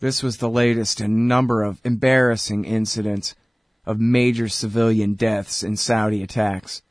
This was the latest in a number of embarrassing incidents of major civilian deaths in Saudi attacks.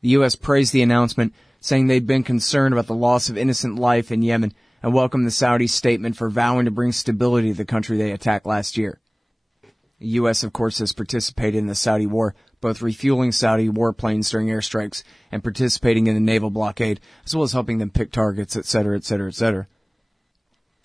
The U.S. praised the announcement, saying they'd been concerned about the loss of innocent life in Yemen and welcomed the Saudi statement for vowing to bring stability to the country they attacked last year. The U.S., of course, has participated in the Saudi war, both refueling Saudi warplanes during airstrikes and participating in the naval blockade, as well as helping them pick targets, etc., etc., etc.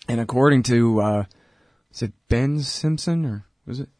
And according to, uh, is it Ben Simpson or was it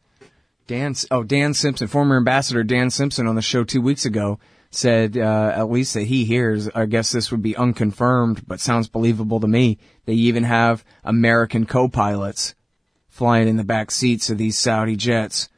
Dan? Oh, Dan Simpson, former ambassador Dan Simpson on the show two weeks ago said, uh, at least that he hears, I guess this would be unconfirmed, but sounds believable to me. They even have American co-pilots flying in the back seats of these Saudi jets.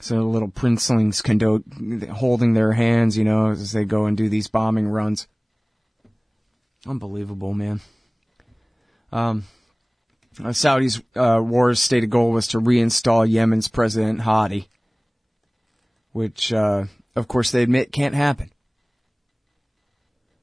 So little princelings condo- holding their hands, you know, as they go and do these bombing runs. Unbelievable, man. Um, uh, Saudi's uh, war's stated goal was to reinstall Yemen's President Hadi, which, uh, of course, they admit can't happen.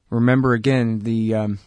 Remember again the um,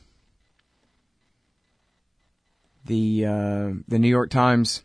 the uh, the New York Times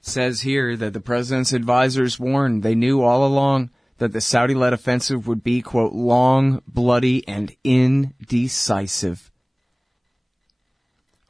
says here that the president's advisors warned they knew all along that the Saudi-led offensive would be quote long, bloody, and indecisive.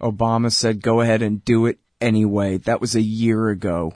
Obama said, go ahead and do it anyway. That was a year ago.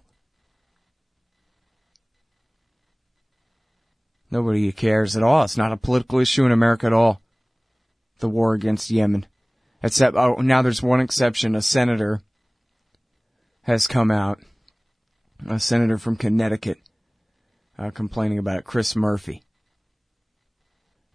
Nobody cares at all. It's not a political issue in America at all. The war against Yemen. Except, oh, now there's one exception. A senator has come out. A senator from Connecticut, uh, complaining about it. Chris Murphy.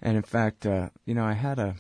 And in fact, uh, you know, I had a,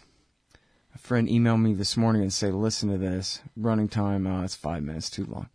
a friend email me this morning and say, listen to this. Running time, uh, it's five minutes too long.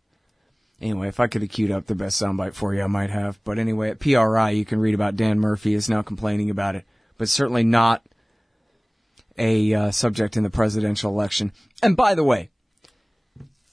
Anyway, if I could have queued up the best soundbite for you, I might have. But anyway, at PRI, you can read about Dan Murphy is now complaining about it, but certainly not a uh, subject in the presidential election. And by the way,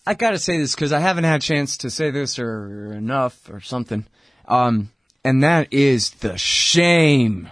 I gotta say this because I haven't had a chance to say this or enough or something. Um, and that is the shame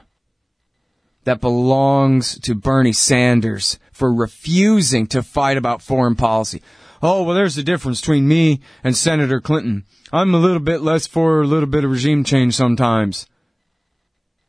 that belongs to Bernie Sanders for refusing to fight about foreign policy. Oh, well, there's the difference between me and Senator Clinton. I'm a little bit less for a little bit of regime change sometimes.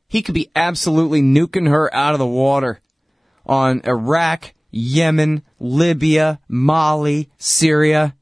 He could be absolutely nuking her out of the water on Iraq, Yemen, Libya, Mali, Syria.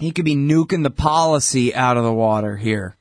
He could be nuking the policy out of the water here.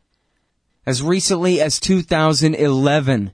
As recently as 2011,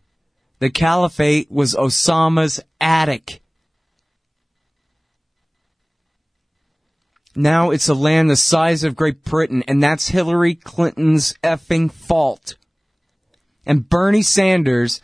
the caliphate was Osama's attic. Now it's a land the size of Great Britain, and that's Hillary Clinton's effing fault. And Bernie Sanders,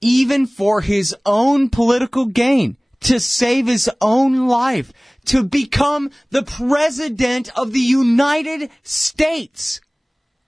even for his own political gain, to save his own life, to become the president of the United States,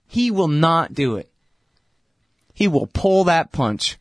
he will not do it. he will pull that punch.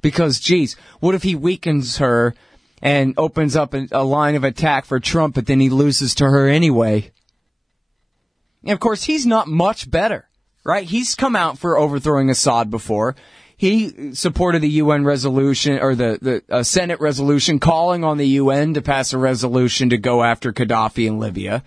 Because, geez, what if he weakens her and opens up a, line of attack for Trump, but then he loses to her anyway? And of course, he's not much better, right? He's come out for overthrowing Assad before. He supported the UN resolution or the, the uh, Senate resolution calling on the UN to pass a resolution to go after Gaddafi in Libya.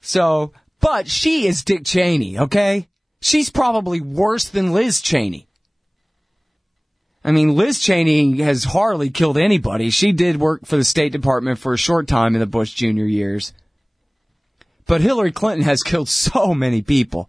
So, but she is Dick Cheney, okay? She's probably worse than Liz Cheney. I mean, Liz Cheney has hardly killed anybody. She did work for the State Department for a short time in the Bush Jr. years. But Hillary Clinton has killed so many people.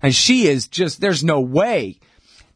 And she is just, there's no way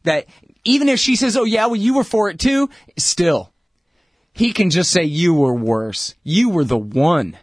that even if she says, oh yeah, well you were for it too, still, he can just say you were worse. You were the one.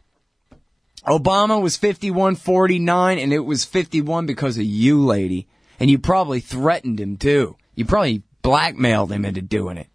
Obama was 51-49 and it was 51 because of you, lady. And you probably threatened him too. You probably blackmailed him into doing it.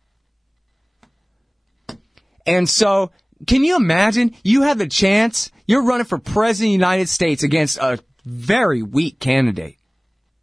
And so, can you imagine? You have the chance. You're running for president of the United States against a very weak candidate.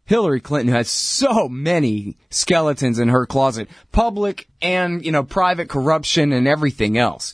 Hillary Clinton has so many skeletons in her closet, public and, you know, private corruption and everything else.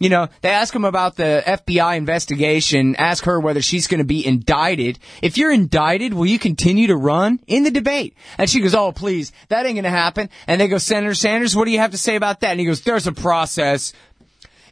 You know, they ask him about the FBI investigation, ask her whether she's going to be indicted. If you're indicted, will you continue to run in the debate? And she goes, oh, please, that ain't going to happen. And they go, Senator Sanders, what do you have to say about that? And he goes, there's a process.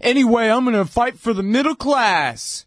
Anyway, I'm going to fight for the middle class.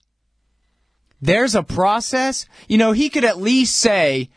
There's a process. You know, he could at least say,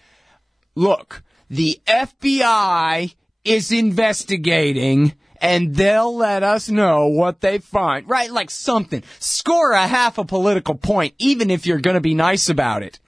look, the FBI is investigating and they'll let us know what they find. Right? Like something. Score a half a political point, even if you're going to be nice about it.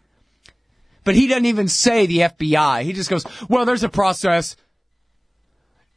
But he doesn't even say the FBI. He just goes, well, there's a process.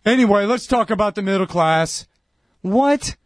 Anyway, let's talk about the middle class. What?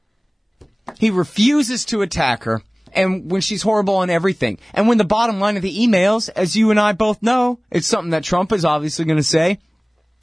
He refuses to attack her. And when she's horrible on everything. And when the bottom line of the emails, as you and I both know, it's something that Trump is obviously going to say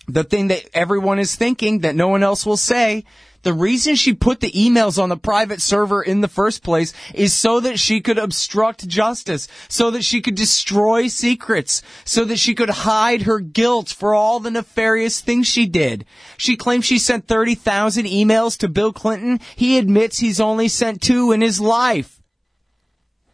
the thing that everyone is thinking that no one else will say. The reason she put the emails on the private server in the first place is so that she could obstruct justice, so that she could destroy secrets, so that she could hide her guilt for all the nefarious things she did. She claims she sent 30,000 emails to Bill Clinton. He admits he's only sent two in his life.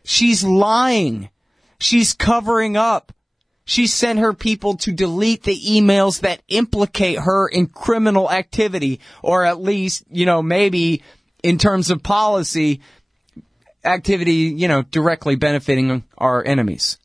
She's lying. She's covering up. She sent her people to delete the emails that implicate her in criminal activity, or at least, you know, maybe in terms of policy, activity, you know, directly benefiting our enemies.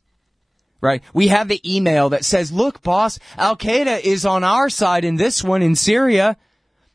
Right? We have the email that says, look, boss, Al Qaeda is on our side in this one in Syria,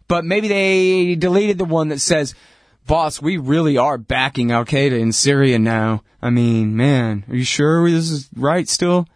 but maybe they deleted the one that says, boss, we really are backing Al Qaeda in Syria now. I mean, man, are you sure this is right still?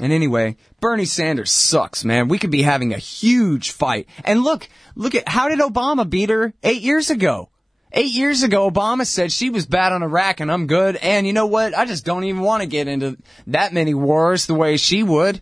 And anyway, Bernie Sanders sucks, man. We could be having a huge fight. And look, look at how did Obama beat her eight years ago? Eight years ago, Obama said she was bad on Iraq and I'm good. And you know what? I just don't even want to get into that many wars the way she would.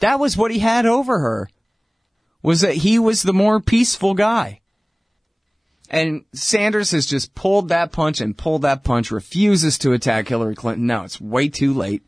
That was what he had over her. Was that he was the more peaceful guy. And Sanders has just pulled that punch and pulled that punch, refuses to attack Hillary Clinton. Now it's way too late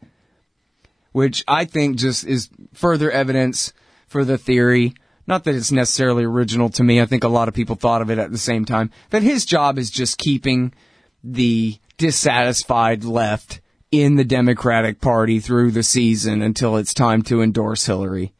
which I think just is further evidence for the theory. Not that it's necessarily original to me. I think a lot of people thought of it at the same time. That his job is just keeping the dissatisfied left in the Democratic Party through the season until it's time to endorse Hillary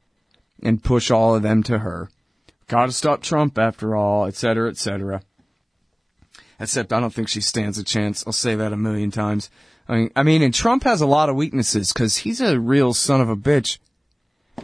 and push all of them to her. Gotta stop Trump after all, et cetera, et cetera. Except I don't think she stands a chance. I'll say that a million times. I mean, I mean, and Trump has a lot of weaknesses because he's a real son of a bitch.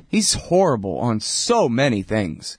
He's horrible on so many things.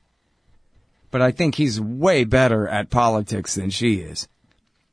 But I think he's way better at politics than she is.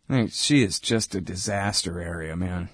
I mean, she is just a disaster area, man.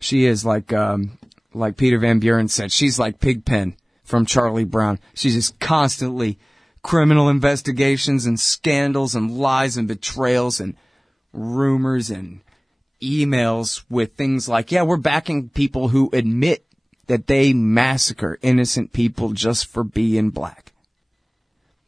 She is like, um, like Peter Van Buren said, she's like Pigpen from Charlie Brown. She's just constantly criminal investigations and scandals and lies and betrayals and rumors and emails with things like, yeah, we're backing people who admit that they massacre innocent people just for being black.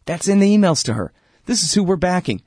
That's in the emails to her. This is who we're backing.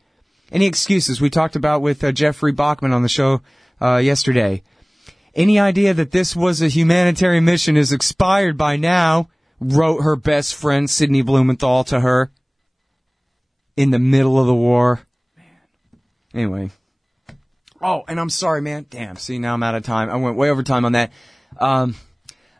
Any excuses we talked about with uh, Jeffrey Bachman on the show uh, yesterday. Any idea that this was a humanitarian mission is expired by now, wrote her best friend Sidney Blumenthal to her in the middle of the war. Anyway. Oh, and I'm sorry, man. Damn. See, now I'm out of time. I went way over time on that. Um,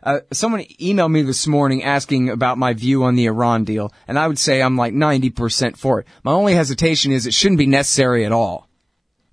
uh, someone emailed me this morning asking about my view on the Iran deal, and I would say I'm like 90% for it. My only hesitation is it shouldn't be necessary at all.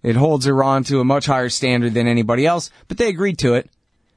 It holds Iran to a much higher standard than anybody else, but they agreed to it.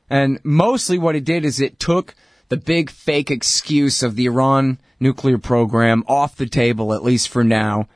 And mostly what it did is it took the big fake excuse of the Iran nuclear program off the table, at least for now,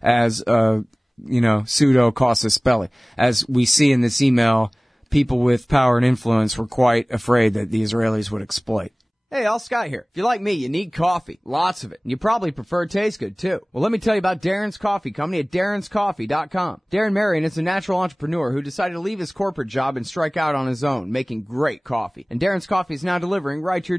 as, uh, you know, pseudo casus belli. As we see in this email, people with power and influence were quite afraid that the Israelis would exploit. Hey, Al Scott here. If you're like me, you need coffee. Lots of it. And you probably prefer it taste good too. Well, let me tell you about Darren's Coffee Company at darrenscoffee.com. Darren Marion is a natural entrepreneur who decided to leave his corporate job and strike out on his own, making great coffee. And Darren's Coffee is now delivering right to your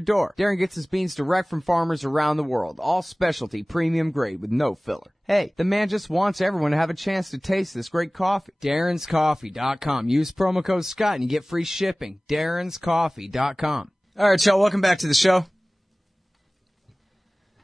door. Darren gets his beans direct from farmers around the world. All specialty, premium grade with no filler. Hey, the man just wants everyone to have a chance to taste this great coffee. Darren'sCoffee.com. Use promo code Scott and you get free shipping. Darren'sCoffee.com. All right, y'all, welcome back to the show.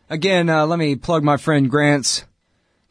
Again, uh, let me plug my friend Grant's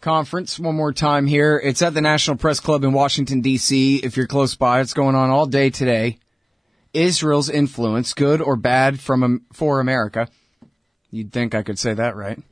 conference one more time here. It's at the National Press Club in Washington, D.C. If you're close by, it's going on all day today. Israel's influence, good or bad from for America. You'd think I could say that right.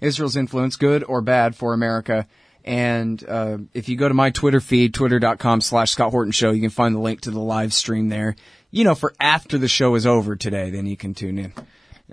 Israel's influence, good or bad for America. And uh, if you go to my Twitter feed, twitter.com slash Scott Horton Show, you can find the link to the live stream there. You know, for after the show is over today, then you can tune in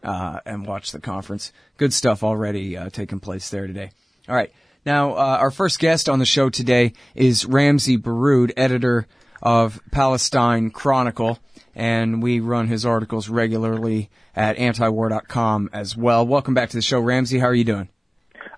uh, and watch the conference. Good stuff already uh, taking place there today. All right. Now, uh, our first guest on the show today is Ramzy Baroud, editor of Palestine Chronicle, and we run his articles regularly at antiwar.com as well. Welcome back to the show, Ramsey. How are you doing?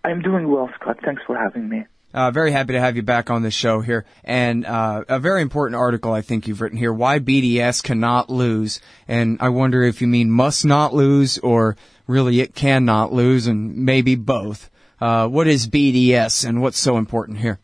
I'm doing well, Scott. Thanks for having me. Uh, very happy to have you back on the show here. And uh, a very important article I think you've written here, Why BDS Cannot Lose. And I wonder if you mean must not lose or really it cannot lose and maybe both. Uh, what is BDS and what's so important here?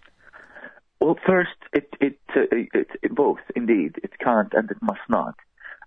Well, first, it, it, uh, it, it both, indeed. It can't and it must not.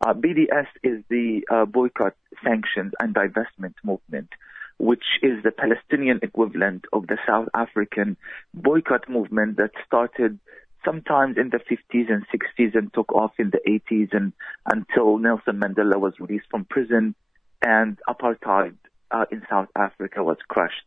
Uh, BDS is the uh, boycott, sanctions, and divestment movement which is the Palestinian equivalent of the South African boycott movement that started sometimes in the 50s and 60s and took off in the 80s and until Nelson Mandela was released from prison and apartheid uh, in South Africa was crushed.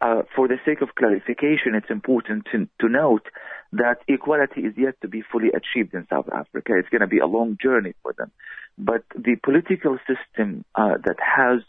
Uh, for the sake of clarification, it's important to, to, note that equality is yet to be fully achieved in South Africa. It's going to be a long journey for them. But the political system uh, that has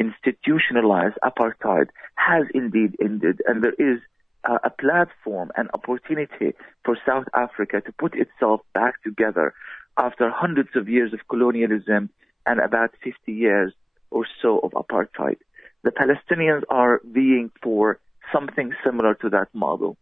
institutionalized apartheid has indeed ended, and there is uh, a platform and opportunity for South Africa to put itself back together after hundreds of years of colonialism and about 50 years or so of apartheid. The Palestinians are being for something similar to that model.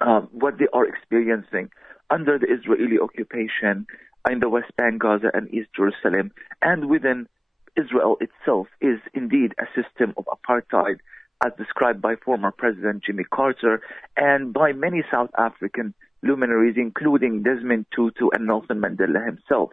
Um, what they are experiencing under the Israeli occupation in the West Bank, Gaza, and East Jerusalem, and within Israel itself is indeed a system of apartheid as described by former President Jimmy Carter and by many South African luminaries, including Desmond Tutu and Nelson Mandela himself.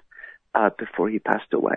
Uh, before he passed away.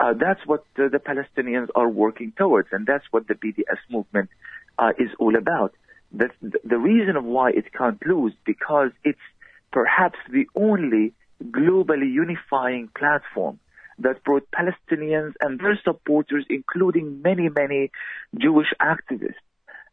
Uh, that's what uh, the Palestinians are working towards, and that's what the BDS movement uh, is all about. The, the reason of why it can't lose because it's perhaps the only globally unifying platform that brought Palestinians and their supporters, including many, many Jewish activists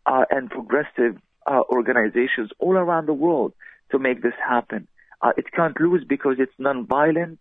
uh, and progressive uh, organizations all around the world to make this happen. Uh, it can't lose because it's nonviolent,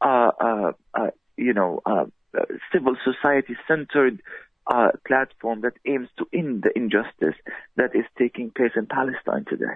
uh, uh, uh, you know, civil society centered platform that aims to end the injustice that is taking place in Palestine today.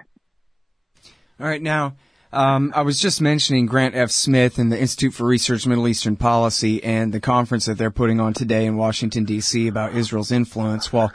All right, now um, I was just mentioning Grant F. Smith and the Institute for Research Middle Eastern Policy and the conference that they're putting on today in Washington D.C. about Israel's influence. Well,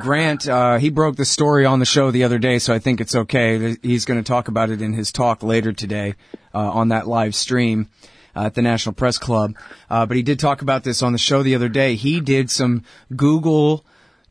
Grant, uh, he broke the story on the show the other day, so I think it's okay. He's going to talk about it in his talk later today uh, on that live stream. Uh, at the National Press Club, uh, but he did talk about this on the show the other day. He did some Google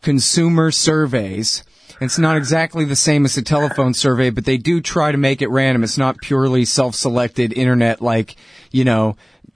consumer surveys It's not exactly the same as a telephone survey, but they do try to make it random. It's not purely self-selected internet like, you know,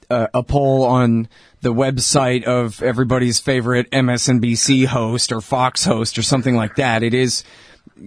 uh, a poll on the website of everybody's favorite MSNBC host or Fox host or something like that. It is,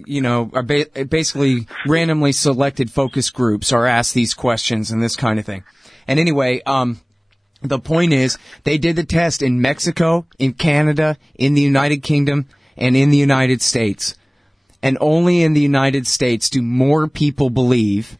you know, basically randomly selected focus groups are asked these questions and this kind of thing. And anyway, um, the point is they did the test in Mexico, in Canada, in the United Kingdom, and in the United States. And only in the United States do more people believe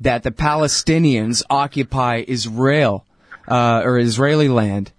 that the Palestinians occupy Israel, uh, or Israeli land,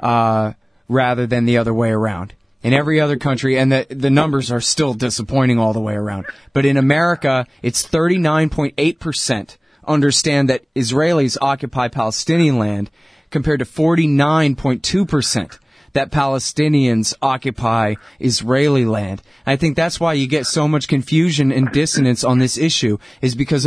uh, rather than the other way around. In every other country, and the, the numbers are still disappointing all the way around. But in America, it's 39.8% understand that Israelis occupy Palestinian land compared to 49.2% that Palestinians occupy Israeli land. I think that's why you get so much confusion and dissonance on this issue is because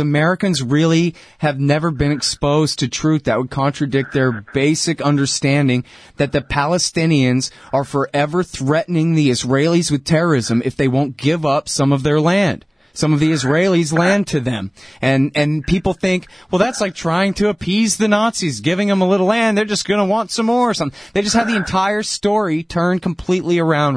Americans really have never been exposed to truth that would contradict their basic understanding that the Palestinians are forever threatening the Israelis with terrorism if they won't give up some of their land some of the Israelis land to them. And, and people think, well, that's like trying to appease the Nazis, giving them a little land. They're just going to want some more or something. They just have the entire story turned completely around,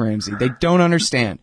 Ramzy. They don't understand.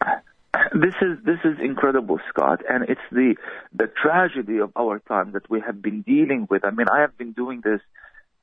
This is this is incredible, Scott, and it's the the tragedy of our time that we have been dealing with. I mean, I have been doing this,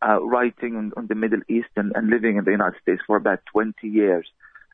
uh, writing on, on the Middle East and, and living in the United States for about 20 years,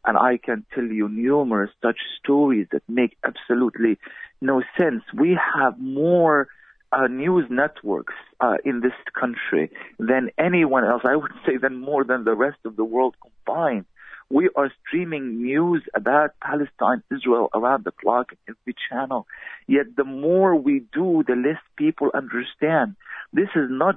and I can tell you numerous such stories that make absolutely no sense. We have more uh, news networks uh, in this country than anyone else. I would say than more than the rest of the world combined. We are streaming news about Palestine, Israel around the clock in every channel. Yet the more we do, the less people understand. This is not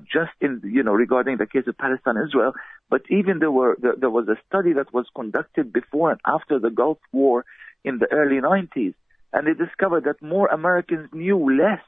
just in, you know, regarding the case of Palestine, Israel, but even there were, there, there was a study that was conducted before and after the Gulf War in the early 90s and they discovered that more Americans knew less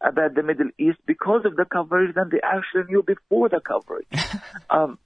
about the Middle East because of the coverage than they actually knew before the coverage. um,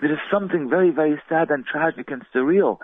there is something very, very sad and tragic and surreal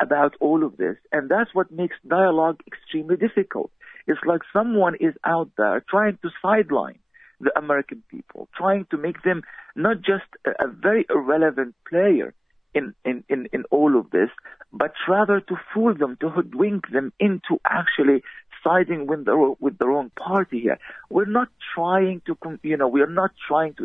about all of this, and that's what makes dialogue extremely difficult. It's like someone is out there trying to sideline the American people, trying to make them not just a, a very irrelevant player, in, in, in, in all of this, but rather to fool them, to hoodwink them into actually siding with the, with the wrong party here. We're not trying to, you know, we're not trying to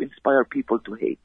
inspire people to hate.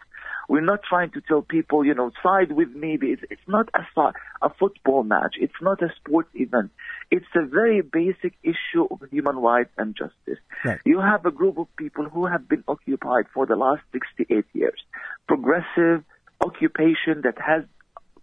We're not trying to tell people, you know, side with me. It's, it's not a, a football match. It's not a sports event. It's a very basic issue of human rights and justice. Right. You have a group of people who have been occupied for the last 68 years. Progressive, occupation that has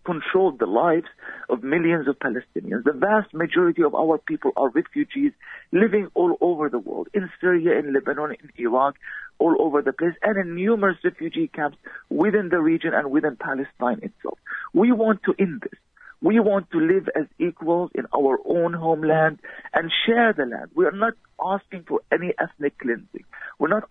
controlled the lives of millions of Palestinians. The vast majority of our people are refugees living all over the world, in Syria, in Lebanon, in Iraq, all over the place, and in numerous refugee camps within the region and within Palestine itself. We want to end this. We want to live as equals in our own homeland and share the land. We are not asking for any ethnic cleansing. We're not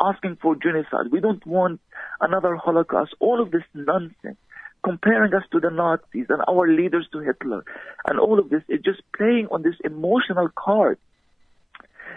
asking for genocide. We don't want another Holocaust. All of this nonsense comparing us to the Nazis and our leaders to Hitler and all of this is just playing on this emotional card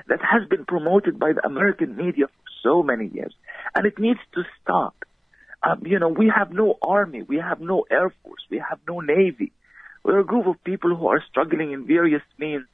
that has been promoted by the American media for so many years. And it needs to stop. Um, you know, we have no army, we have no air force, we have no navy. We're a group of people who are struggling in various means,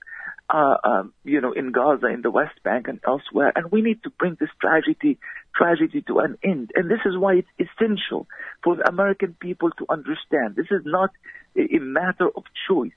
uh, um, you know, in Gaza, in the West Bank, and elsewhere. And we need to bring this tragedy, tragedy to an end. And this is why it's essential for the American people to understand. This is not a, matter of choice.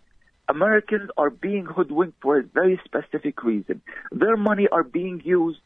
Americans are being hoodwinked for a very specific reason. Their money are being used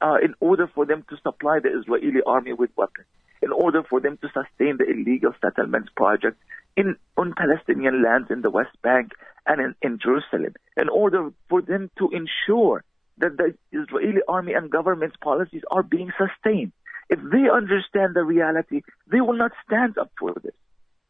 uh, in order for them to supply the Israeli army with weapons, in order for them to sustain the illegal settlements project, in on Palestinian lands in the West Bank and in, in Jerusalem in order for them to ensure that the Israeli army and government's policies are being sustained. If they understand the reality, they will not stand up for this.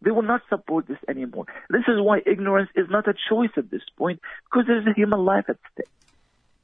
They will not support this anymore. This is why ignorance is not a choice at this point, because there's a human life at stake.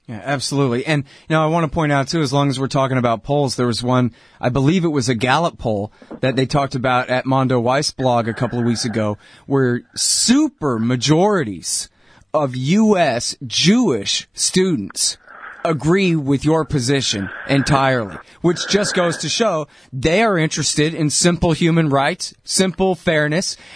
Yeah, absolutely. And, you know, I want to point out too, as long as we're talking about polls, there was one, I believe it was a Gallup poll that they talked about at Mondoweiss blog a couple of weeks ago, where super majorities of U.S. Jewish students agree with your position entirely, which just goes to show they are interested in simple human rights, simple fairness,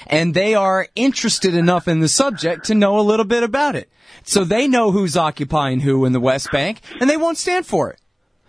and they are interested enough in the subject to know a little bit about it. So they know who's occupying who in the West Bank, and they won't stand for it.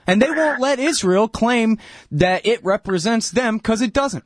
And they won't let Israel claim that it represents them because it doesn't.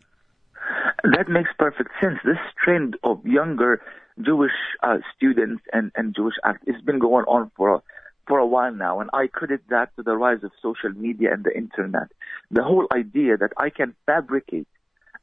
That makes perfect sense. This trend of younger Jewish uh, students and, and Jewish activists has been going on for a, for a while now, and I credit that to the rise of social media and the internet. The whole idea that I can fabricate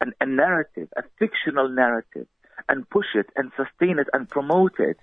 an, a narrative, a fictional narrative, and push it and sustain it and promote it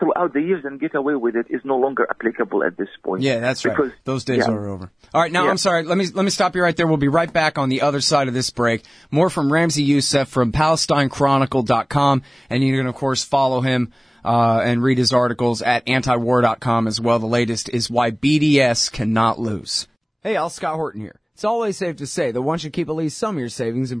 throughout the years and get away with it is no longer applicable at this point. Yeah, that's because, right. Those days yeah. are over. All right, now Yeah. I'm sorry. Let me let me stop you right there. We'll be right back on the other side of this break. More from Ramzi Yousef from PalestineChronicle.com, and you can of course follow him uh, and read his articles at antiwar.com as well. The latest is why BDS cannot lose. Hey, Al Scott Horton here. It's always safe to say that one should keep at least some of your savings in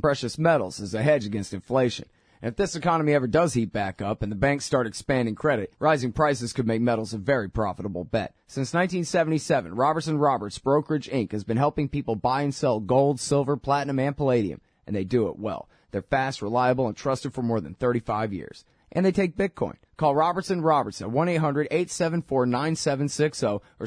precious metals as a hedge against inflation. And if this economy ever does heat back up and the banks start expanding credit, rising prices could make metals a very profitable bet. Since 1977, Roberts and Roberts Brokerage Inc. has been helping people buy and sell gold, silver, platinum, and palladium, and they do it well. They're fast, reliable, and trusted for more than 35 years. And they take Bitcoin. Call Roberts and Roberts at 1-800-874-9760 or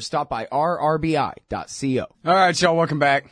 stop by rrbi.co. All right, y'all, welcome back.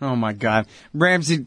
Oh my God. Ramzy,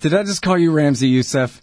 did I just call you Ramzi Yousef?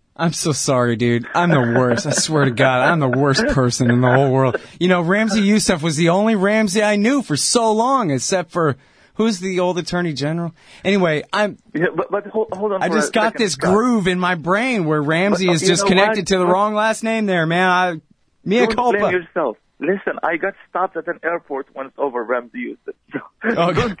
I'm so sorry, dude. I'm the worst. I swear to God, I'm the worst person in the whole world. You know, Ramzi Yousef was the only Ramsey I knew for so long, except for who's the old Attorney General. Anyway, I'm. Yeah, but, but hold, hold on. I just got second, this Scott. groove in my brain where Ramsey But, uh, is just connected what? to the wrong last name there, man. I, mea Don't culpa. blame yourself. Listen, I got stopped at an airport once over Ramzi Yousef. So Okay. don't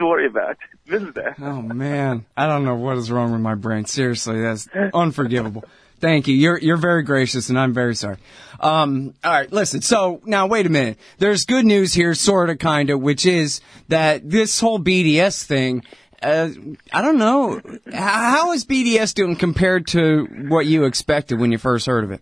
worry about it. This is that. Oh man, I don't know what is wrong with my brain. Seriously, that's unforgivable. Thank you. You're you're very gracious, and I'm very sorry. Um, all right, listen. So now, wait a minute. There's good news here, sort of, kind of, which is that this whole BDS thing. Uh, I don't know. How is BDS doing compared to what you expected when you first heard of it?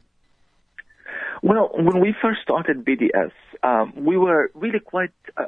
Well, when we first started BDS, um, we were really quite uh,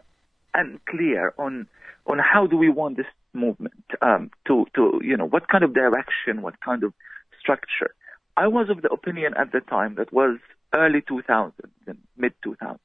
unclear on on how do we want this movement um, to to you know what kind of direction, what kind of structure. I was of the opinion at the time that was early 2000s and mid 2000s.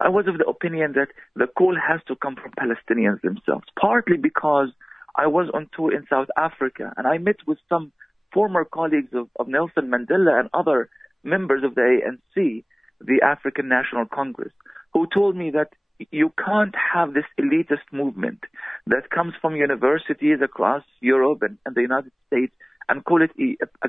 I was of the opinion that the call has to come from Palestinians themselves, partly because I was on tour in South Africa and I met with some former colleagues of, of Nelson Mandela and other members of the ANC, the African National Congress, who told me that you can't have this elitist movement that comes from universities across Europe and, and the United States and call it a, a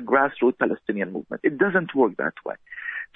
grassroots Palestinian movement. It doesn't work that way.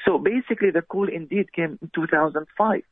So basically, the call indeed came in 2005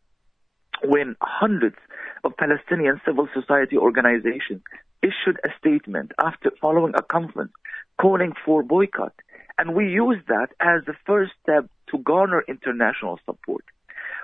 when hundreds of Palestinian civil society organizations issued a statement after following a conference calling for boycott. And we used that as the first step to garner international support.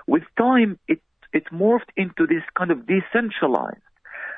With time, it, it morphed into this kind of decentralized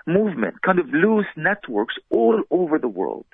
movement, kind of loose networks all over the world.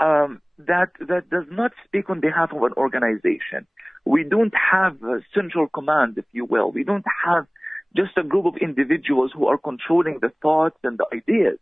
Um, that that does not speak on behalf of an organization. We don't have a central command, if you will. We don't have just a group of individuals who are controlling the thoughts and the ideas.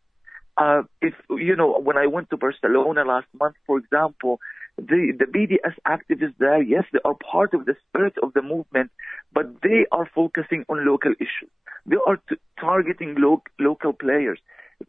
Uh, if you know, when I went to Barcelona last month, for example, the the BDS activists there, yes, they are part of the spirit of the movement, but they are focusing on local issues. They are t- targeting lo- local players.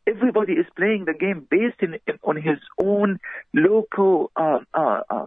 Everybody is playing the game based in, in on his own local uh, uh, uh,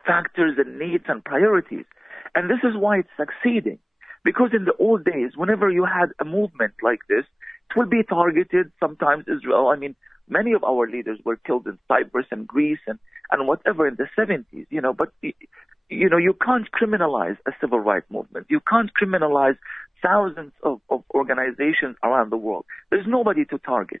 factors and needs and priorities, and this is why it's succeeding. Because in the old days, whenever you had a movement like this, it would be targeted. Sometimes Israel. I mean, many of our leaders were killed in Cyprus and Greece and and whatever in the 70s. You know, but you know you can't criminalize a civil rights movement. You can't criminalize thousands of, of organizations around the world. There's nobody to target.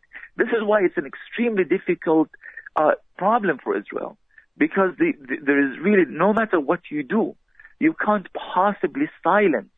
This is why it's an extremely difficult uh, problem for Israel because the, the, there is really no matter what you do, you can't possibly silence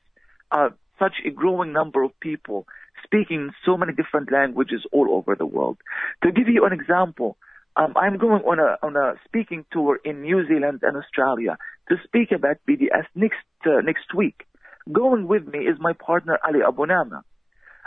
uh, such a growing number of people speaking so many different languages all over the world. To give you an example, Um, I'm going on a on a speaking tour in New Zealand and Australia to speak about BDS next uh, next week. Going with me is my partner Ali Abunimah.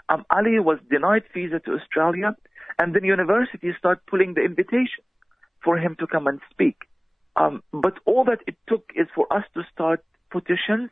Um, Ali was denied visa to Australia, and then universities start pulling the invitation for him to come and speak. Um, but all that it took is for us to start petitions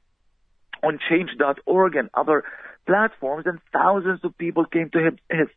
on change.org and other platforms, and thousands of people came to his, his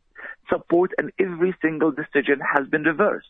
support, and every single decision has been reversed.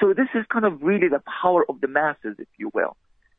So this is kind of really the power of the masses, if you will.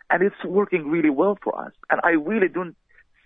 And it's working really well for us. And I really don't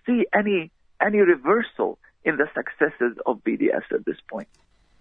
see any any reversal in the successes of BDS at this point.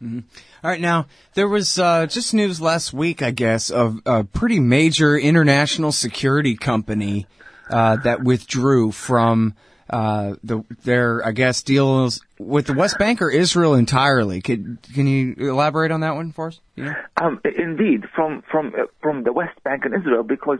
Mm-hmm. All right, now there was uh, just news last week, I guess, of a pretty major international security company uh, that withdrew from uh, the their, I guess, deals with the West Bank or Israel entirely. Could, can you elaborate on that one for us? Know? um, indeed, from from from the West Bank and Israel, because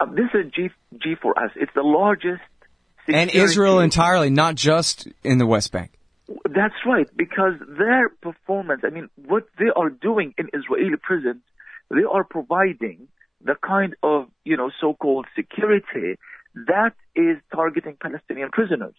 uh, this is G G for us. It's the largest. And Israel entirely, not just in the West Bank. That's right, because their performance, I mean, what they are doing in Israeli prisons, they are providing the kind of, you know, so-called security that is targeting Palestinian prisoners.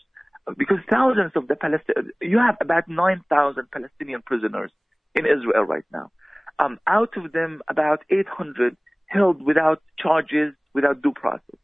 Because thousands of the Palestinian, you have about 9,000 Palestinian prisoners in Israel right now. Um, out of them, about 800 held without charges, without due process.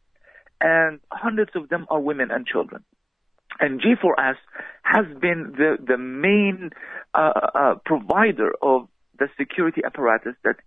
And hundreds of them are women and children. And G4S has been the, the main uh, uh, provider of the security apparatus that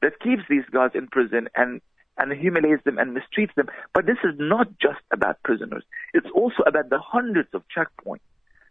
that keeps these guys in prison and and humiliates them and mistreats them. But this is not just about prisoners. It's also about the hundreds of checkpoints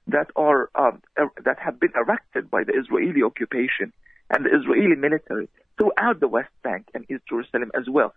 that are er, that have been erected by the Israeli occupation and the Israeli military throughout the West Bank and East Jerusalem as well.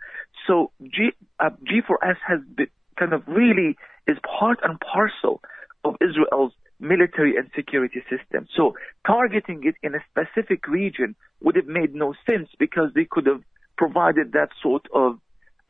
So G, uh, G4S has been kind of really is part and parcel of Israel's military and security system. So targeting it in a specific region would have made no sense because they could have provided that sort of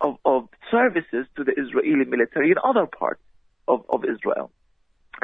of, of services to the Israeli military in other parts of, of Israel.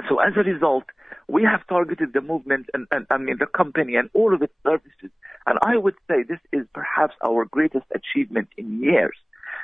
So as a result, we have targeted the movement and, and I mean the company and all of its services. And I would say this is perhaps our greatest achievement in years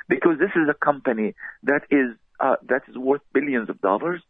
because this is a company that is uh, that is worth billions of dollars,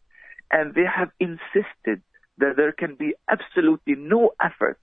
and they have insisted that there can be absolutely no effort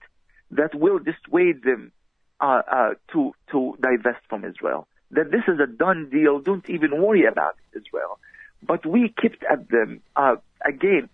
that will dissuade them uh, uh, to to divest from Israel. That this is a done deal. Don't even worry about Israel. But we kept at them uh, again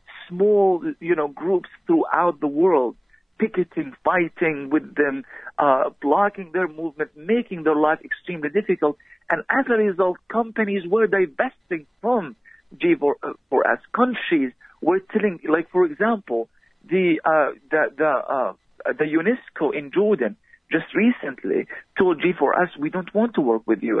small, you know, groups throughout the world, picketing, fighting with them, uh, blocking their movement, making their life extremely difficult. And as a result, companies were divesting from G4S. Countries were telling, like for example, the uh, the the uh, the UNESCO in Jordan just recently told G4S we don't want to work with you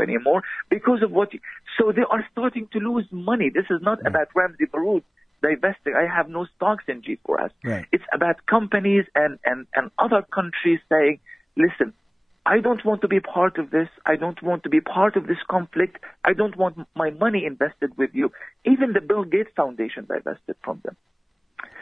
anymore because of what. You, so they are starting to lose money. This is not about Ramzy Baroud divesting. I have no stocks in G4S. Right. It's about companies and, and, and other countries saying, listen, I don't want to be part of this. I don't want to be part of this conflict. I don't want my money invested with you. Even the Bill Gates Foundation divested from them.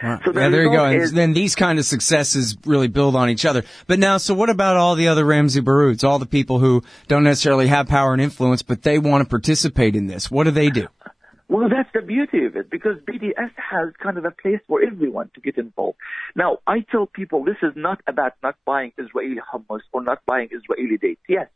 Wow. So yeah, there you go. And then these kind of successes really build on each other. But now, so what about all the other Ramzy Barouds, all the people who don't necessarily have power and influence, but they want to participate in this? What do they do? Well, that's the beauty of it because BDS has kind of a place for everyone to get involved. Now, I tell people this is not about not buying Israeli hummus or not buying Israeli dates. Yes,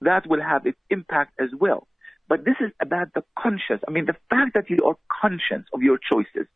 that will have its impact as well. But this is about the conscience. I mean, the fact that you are conscious of your choices,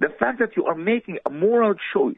the fact that you are making a moral choice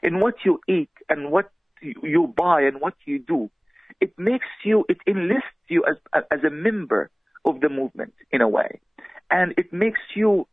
in what you eat and what you buy and what you do, it makes you, it enlists you as, as a member of the movement in a way and it makes you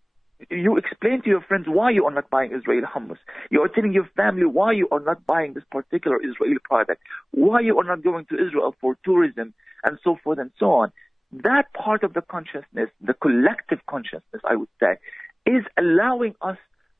you explain to your friends why you are not buying Israeli hummus. You are telling your family why you are not buying this particular Israeli product, why you are not going to Israel for tourism, and so forth and so on. That part of the consciousness, the collective consciousness, I would say, is allowing us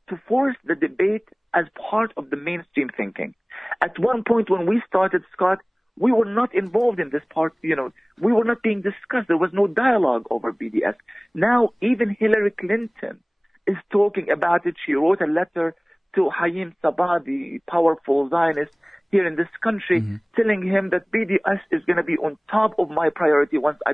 to force the debate as part of the mainstream thinking. At one point when we started, Scott, we were not involved in this part, you know, we were not being discussed. There was no dialogue over BDS. Now, even Hillary Clinton is talking about it. She wrote a letter to Haim Saban, the powerful Zionist here in this country, Mm-hmm. telling him that BDS is going to be on top of my priority once I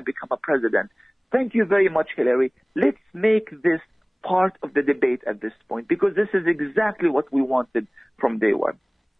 become a president. Thank you very much, Hillary. Let's make this part of the debate at this point because this is exactly what we wanted from day one.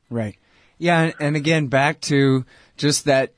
Right. Yeah, and- again, back to just that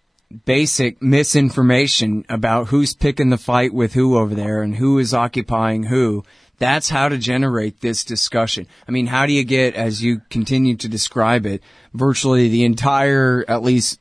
basic misinformation about who's picking the fight with who over there and who is occupying who. That's how to generate this discussion. I mean, how do you get, as you continue to describe it, virtually the entire, at least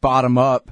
bottom up,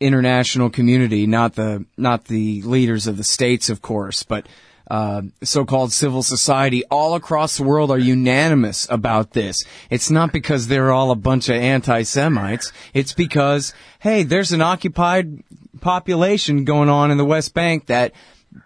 international community, not the not the leaders of the states, of course, but uh, so-called civil society all across the world are unanimous about this. It's not because they're all a bunch of anti-Semites. It's because hey, there's an occupied population going on in the West Bank that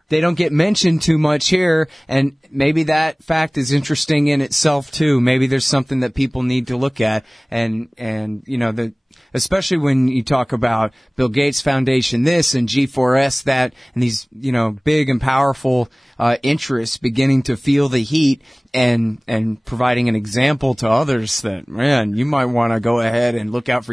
they don't get mentioned too much here, and maybe that fact is interesting in itself too. Maybe there's something that people need to look at, and and you know the especially when you talk about Bill Gates Foundation this and G4S that, and these you know big and powerful uh, interests beginning to feel the heat and and providing an example to others that man you might want to go ahead and look out for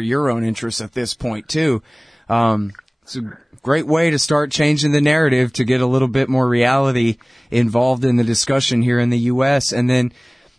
your own interests at this point too. Um, it's a great way to start changing the narrative to get a little bit more reality involved in the discussion here in the U.S. And then,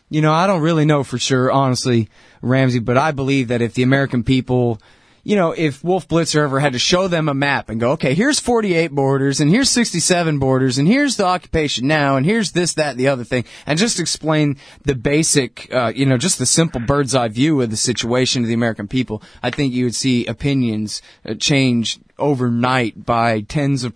you know, I don't really know for sure, honestly, Ramzy, but I believe that if the American people, you know, if Wolf Blitzer ever had to show them a map and go, okay, here's 48 borders and here's 67 borders and here's the occupation now and here's this, that, and the other thing, and just explain the basic, uh, you know, just the simple bird's eye view of the situation to the American people, I think you would see opinions uh, change overnight by tens of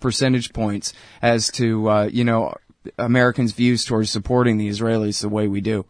percentage points as to, uh, you know, Americans' views towards supporting the Israelis the way we do.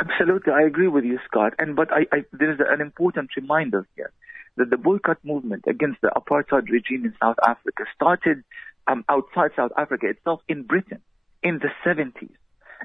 Absolutely, I agree with you, Scott. And but I, I, there is an important reminder here that the boycott movement against the apartheid regime in South Africa started um, outside South Africa itself in Britain in the 70s,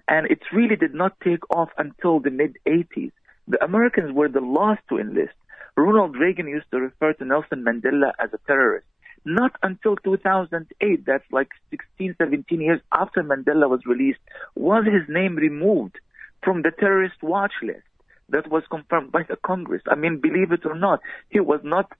and it really did not take off until the mid 80s. The Americans were the last to enlist. Ronald Reagan used to refer to Nelson Mandela as a terrorist. Not until 2008, that's like 16, 17 years after Mandela was released, was his name removed from the terrorist watch list that was confirmed by the Congress. I mean, believe it or not, he was not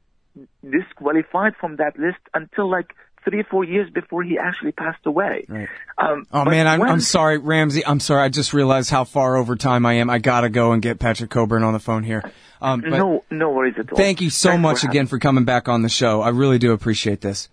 disqualified from that list until like three, or four years before he actually passed away. Right. Um, Oh man, I'm, when- I'm sorry, Ramzy. I'm sorry. I just realized how far over time I am. I gotta go and get Patrick Cockburn on the phone here. Um, but no, no worries at all. thank you so Thanks for much having again for coming back on the show. I really do appreciate this.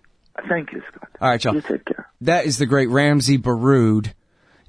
Thank you, Scott. All right, y'all. You take care. That is the great Ramzy Baroud.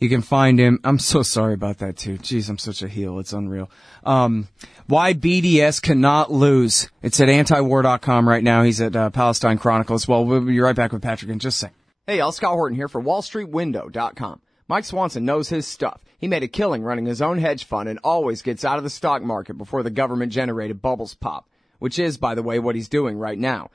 You can find him. I'm so sorry about that too. Jeez, I'm such a heel. It's unreal. Um, why BDS cannot lose. It's at antiwar.com right now. He's at uh, Palestine Chronicles. Well, we'll be right back with Patrick in just a second. Hey, y'all, Scott Horton here for WallStreetWindow.com. Mike Swanson knows his stuff. He made a killing running his own hedge fund and always gets out of the stock market before the government generated bubbles pop. Which is, by the way, what he's doing right now.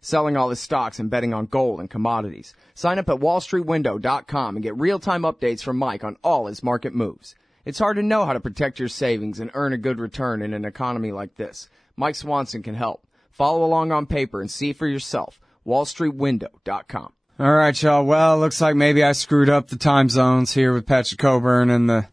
Selling all his stocks and betting on gold and commodities. Sign up at WallStreetWindow.com and get real-time updates from Mike on all his market moves. It's hard to know how to protect your savings and earn a good return in an economy like this. Mike Swanson can help. Follow along on paper and see for yourself. WallStreetWindow.com. All right, y'all. Well, looks like maybe I screwed up the time zones here with Patrick Cockburn and the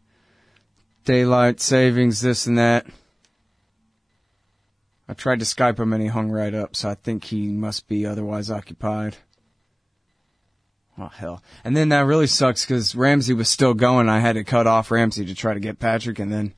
daylight savings, this and that. I tried to Skype him and he hung right up, so I think he must be otherwise occupied. Oh, hell. And then that really sucks because Ramzy was still going. I had to cut off Ramzy to try to get Patrick and then.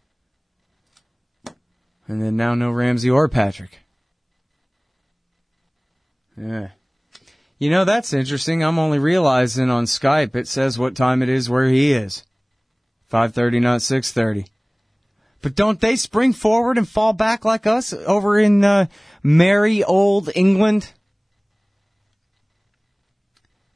And then now no Ramzy or Patrick. Yeah. You know, that's interesting. I'm only realizing on Skype it says what time it is where he is. 5:30 not 6:30. But don't they spring forward and fall back like us over in uh, merry old England?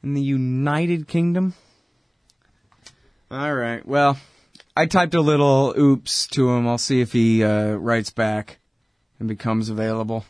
In the United Kingdom? All right. Well, I typed a little oops to him. I'll see if he uh, writes back and becomes available.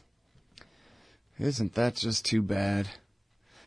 Isn't that just too bad?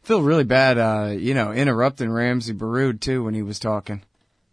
feel really bad, uh, you know, interrupting Ramzy Baroud too when he was talking.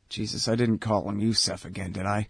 Jesus, I didn't call him Yousef again, did I?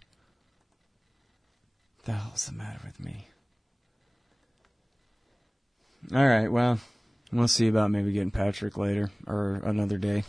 The hell's the matter with me? All right, well, we'll see about maybe getting Patrick later or another day.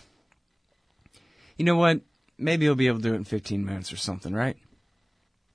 You know what? Maybe he'll be able to do it in 15 minutes or something, right?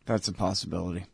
That's a possibility.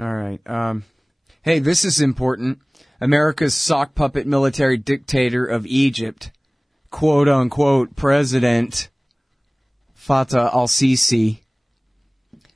All right. Um, hey, this is important. America's sock puppet military dictator of Egypt, quote unquote, President Fattah al Sisi,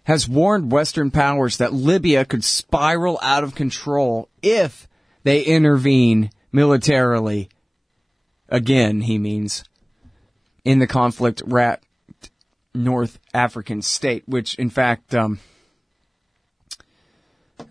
has warned Western powers that Libya could spiral out of control if they intervene militarily. Again, he means, in the conflict wrapped North African state, which in fact, um,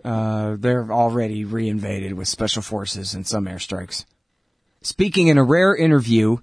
uh, they're already reinvaded with special forces and some airstrikes. Speaking in a rare interview,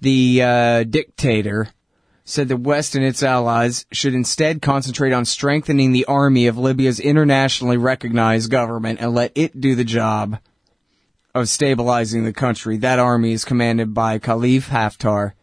the uh, dictator said the West and its allies should instead concentrate on strengthening the army of Libya's internationally recognized government and let it do the job of stabilizing the country. That army is commanded by Khalif Haftar,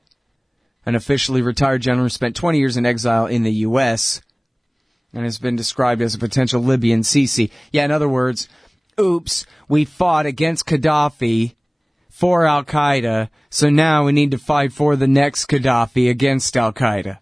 an officially retired general who spent 20 years in exile in the U.S. and has been described as a potential Libyan Sisi. Yeah, in other words, oops, we fought against Gaddafi for Al Qaeda, so now we need to fight for the next Gaddafi against Al Qaeda.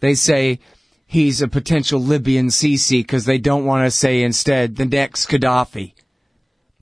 They say he's a potential Libyan Sisi because they don't want to say instead the next Gaddafi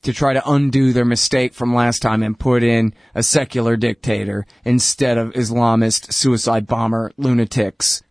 to try to undo their mistake from last time and put in a secular dictator instead of Islamist suicide bomber lunatics.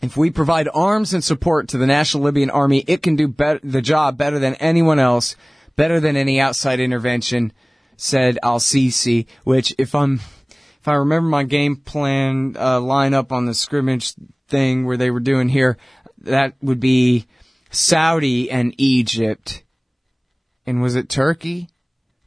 If we provide arms and support to the National Libyan Army, it can do bet- the job better than anyone else, better than any outside intervention, said Al Sisi, which if I'm, if I remember my game plan, uh, lineup on the scrimmage thing where they were doing here, that would be Saudi and Egypt. And was it Turkey?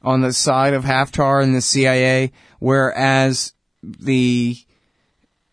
On the side of Haftar and the CIA, whereas the,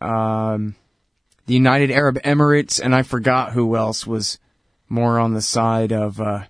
um, the United Arab Emirates, and I forgot who else was more on the side of uh,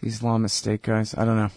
the Islamist State guys. I don't know.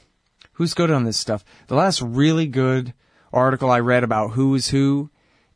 Who's good on this stuff? The last really good article I read about who is who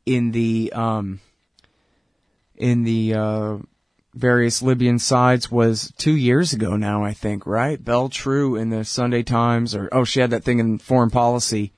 in the um, in the uh, various Libyan sides was two years ago now, I think, right? Bel Trew in the Sunday Times, or oh, she had that thing in Foreign Policy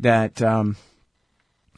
that. Um,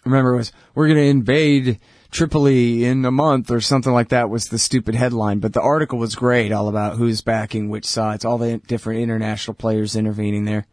remember it was we're going to invade Tripoli in a month or something like that was the stupid headline, but the article was great all about who's backing which sides, all the different international players intervening there.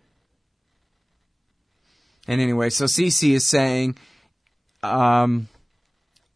And anyway, so Sisi is saying, um,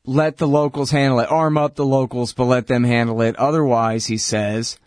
let the locals handle it. Arm up the locals, but let them handle it. Otherwise, he says,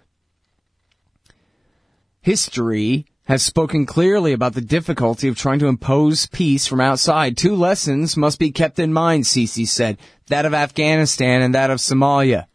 history has spoken clearly about the difficulty of trying to impose peace from outside. Two lessons must be kept in mind, Sisi said, that of Afghanistan and that of Somalia.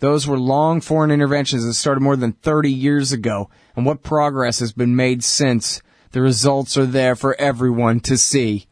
Those were long foreign interventions that started more than 30 years ago, and what progress has been made since. The results are there for everyone to see.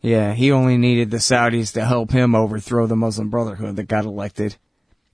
Yeah, he only needed the Saudis to help him overthrow the Muslim Brotherhood that got elected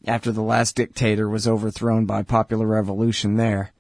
after the last dictator was overthrown by popular revolution there.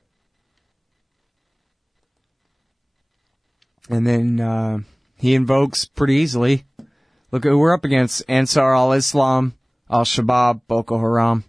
And then uh, he invokes pretty easily. Look who we're up against: Ansar al-Islam, Al-Shabaab, Boko Haram.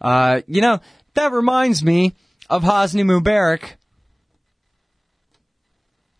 Uh, you know that reminds me of Hosni Mubarak,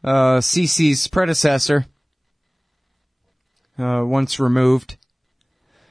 uh, Sisi's predecessor, uh, once removed,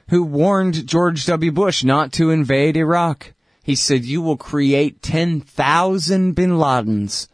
who warned George W. Bush not to invade Iraq. He said, you will create 10,000 bin Ladens.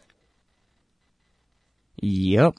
Yep.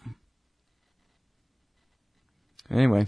Anyway.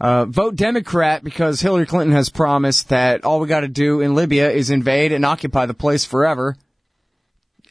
Uh, vote Democrat because Hillary Clinton has promised that all we gotta do in Libya is invade and occupy the place forever.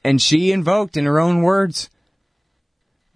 And she invoked, in her own words,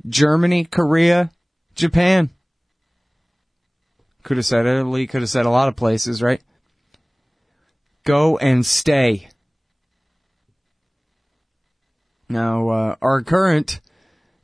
Germany, Korea, Japan. Could have said Italy, could have said a lot of places, right? Go and stay. Now, uh, our current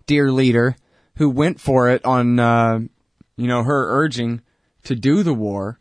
dear leader, who went for it on, uh, you know, her urging to do the war,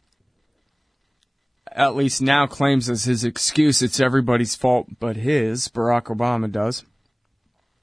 at least now claims as his excuse it's everybody's fault but his. Barack Obama does.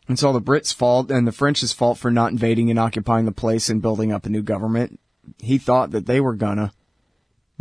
It's all the Brits' fault and the French's fault for not invading and occupying the place and building up a new government. He thought that they were gonna.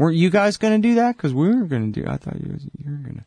Weren't you guys gonna do that? Because we were gonna do. I thought you, you were gonna.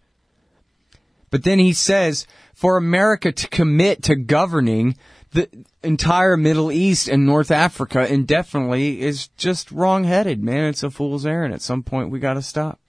But then he says for America to commit to governing the entire Middle East and North Africa indefinitely is just wrong-headed, man. It's a fool's errand. At some point, we got to stop.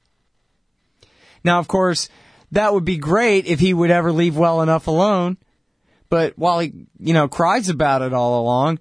Now, of course, that would be great if he would ever leave well enough alone. But while he, you know, cries about it all along,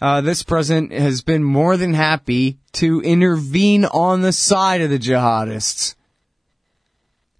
uh, this president has been more than happy to intervene on the side of the jihadists,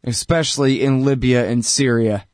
especially in Libya and Syria.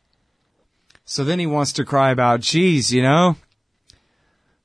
So then he wants to cry about, geez, you know,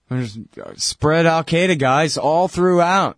there's spread Al Qaeda guys all throughout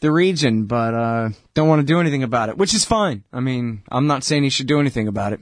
the region, but uh, don't want to do anything about it, which is fine. I mean, I'm not saying he should do anything about it,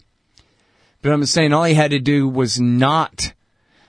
but I'm saying all he had to do was not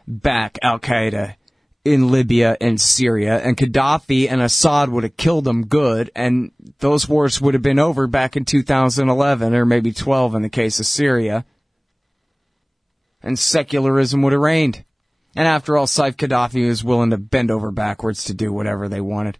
back Al Qaeda in Libya and Syria, and Gaddafi and Assad would have killed them good, and those wars would have been over back in 2011 or maybe 12 in the case of Syria, and secularism would have reigned. And after all, Saif Gaddafi was willing to bend over backwards to do whatever they wanted.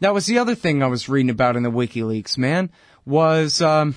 That was the other thing I was reading about in the WikiLeaks, man, was um,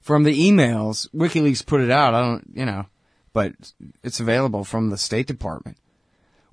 from the emails. WikiLeaks put it out. I don't, you know, but it's available from the State Department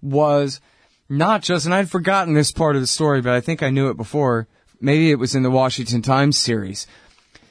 was not just, and I'd forgotten this part of the story, but I think I knew it before. Maybe it was in the Washington Times series.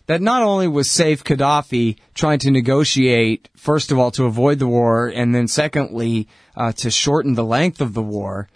That not only was Saif Gaddafi trying to negotiate, first of all, to avoid the war, and then secondly, uh, to shorten the length of the war,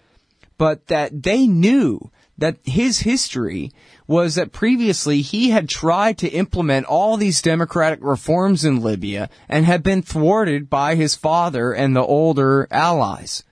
but that they knew that his history was that previously he had tried to implement all these democratic reforms in Libya and had been thwarted by his father and the older allies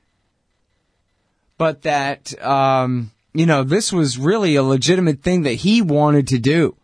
but that, um, you know, this was really a legitimate thing that he wanted to do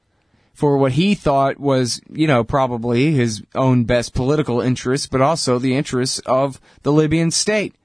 for what he thought was, you know, probably his own best political interests, but also the interests of the Libyan state.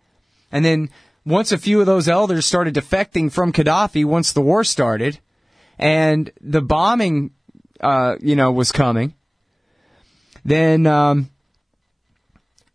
And then once a few of those elders started defecting from Gaddafi once the war started and the bombing, uh, you know, was coming, then, um,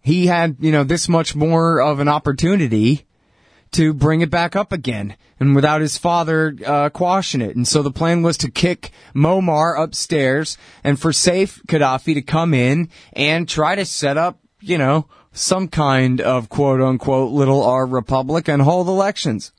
he had, you know, this much more of an opportunity to bring it back up again and without his father uh, quashing it. And so the plan was to kick Muammar upstairs and for Saif Gaddafi to come in and try to set up, you know, some kind of quote unquote little R republic and hold elections.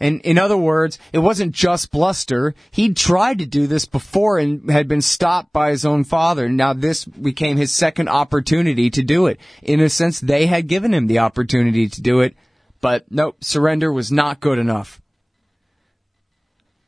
And in other words, it wasn't just bluster. He'd tried to do this before and had been stopped by his own father. Now this became his second opportunity to do it. In a sense, they had given him the opportunity to do it, but nope, surrender was not good enough.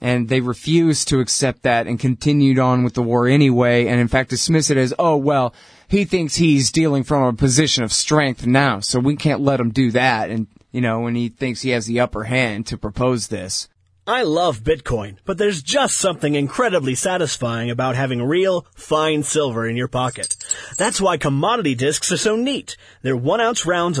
And they refused to accept that and continued on with the war anyway, and in fact dismiss it as, oh well, he thinks he's dealing from a position of strength now, so we can't let him do that. And you know, when he thinks he has the upper hand to propose this. I love Bitcoin, but there's just something incredibly satisfying about having real, fine silver in your pocket. That's why commodity discs are so neat. They're one ounce rounds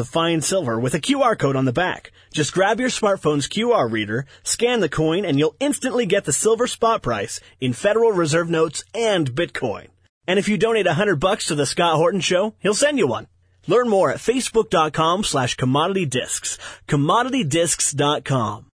of fine silver with a QR code on the back. Just grab your smartphone's QR reader, scan the coin, and you'll instantly get the silver spot price in Federal Reserve notes and Bitcoin. And if you donate a hundred bucks to the Scott Horton Show, he'll send you one. Learn more at facebook.com slash commodity discs. Commoditydiscs.com.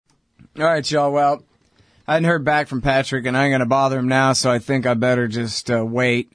All right, y'all. Well, I hadn't heard back from Patrick, and I ain't going to bother him now, so I think I better just uh, wait.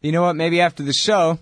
You know what? Maybe after the show,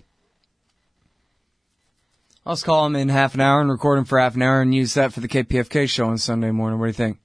I'll just call him in half an hour and record him for half an hour and use that for the KPFK show on Sunday morning. What do you think?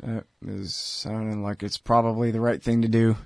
That is sounding like it's probably the right thing to do,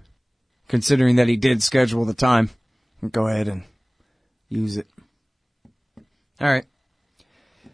considering that he did schedule the time. Go ahead and use it. All right.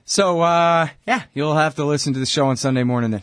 So, uh, yeah, you'll have to listen to the show on Sunday morning then.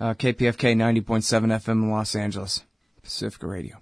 Uh, KPFK 90.7 FM in Los Angeles, Pacifica Radio.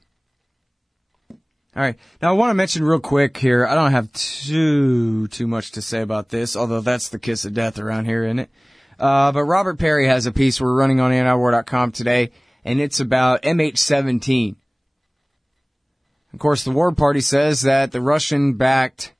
All right. Now I want to mention real quick here. I don't have too, too much to say about this, although that's the kiss of death around here, isn't it? Uh, but Robert Parry has a piece we're running on antiwar.com today, and it's about MH17. Of course, the War Party says that the Russian-backed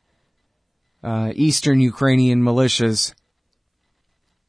uh, Eastern Ukrainian militias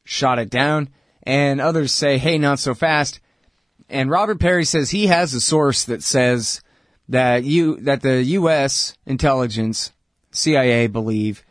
shot it down, and others say, "Hey, not so fast." And Robert Parry says he has a source that says that you that the U.S. intelligence, CIA, believe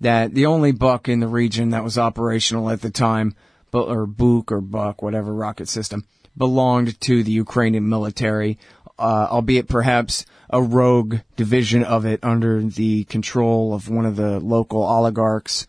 that the only buck in the region that was operational at the time, or Buk or Buck, whatever rocket system, belonged to the Ukrainian military uh, albeit perhaps a rogue division of it under the control of one of the local oligarchs,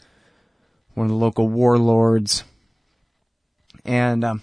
one of the local warlords. And um,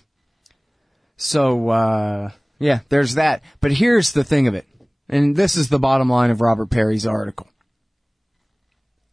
so, uh, yeah, there's that. But here's the thing of it. And this is the bottom line of Robert Parry's article.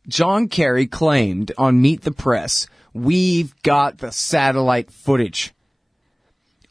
John Kerry claimed on Meet the Press, we've got the satellite footage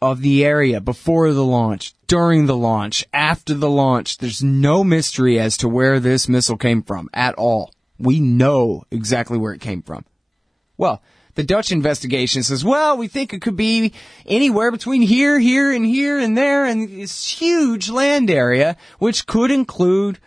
of the area before the launch, during the launch, after the launch. There's no mystery as to where this missile came from at all. We know exactly where it came from. Well, the Dutch investigation says, well, we think it could be anywhere between here, here, and here, and there, and this huge land area, which could include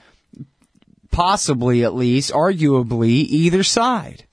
possibly at least, arguably, either side.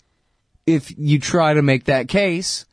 If you try to make that case.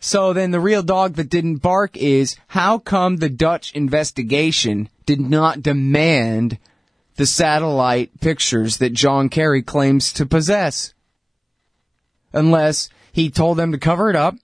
So then the real dog that didn't bark is how come the Dutch investigation did not demand the satellite pictures that John Kerry claims to possess? Unless he told them to cover it up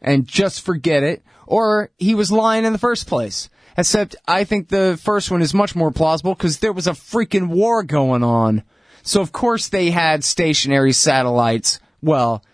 and just forget it, or he was lying in the first place. Except I think the first one is much more plausible because there was a freaking war going on. So of course they had stationary satellites. Well,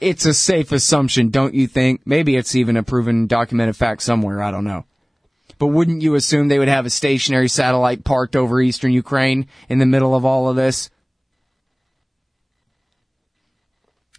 it's a safe assumption, don't you think? Maybe it's even a proven documented fact somewhere. I don't know. But wouldn't you assume they would have a stationary satellite parked over eastern Ukraine in the middle of all of this?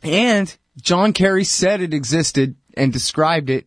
And John Kerry said it existed and described it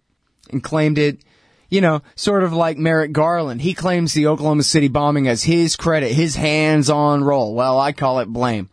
and claimed it, you know, sort of like Merrick Garland. He claims the Oklahoma City bombing as his credit, his hands on role. Well, I call it blame.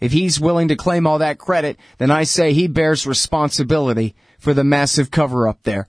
If he's willing to claim all that credit, then I say he bears responsibility for the massive cover up there.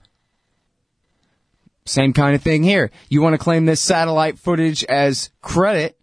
Same kind of thing here. You want to claim this satellite footage as credit?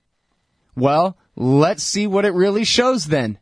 Well, let's see what it really shows then.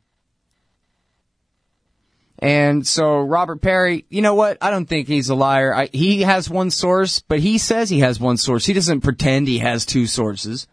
And so Robert Parry, you know what? I don't think he's a liar. I, he has one source, but he says he has one source. He doesn't pretend he has two sources.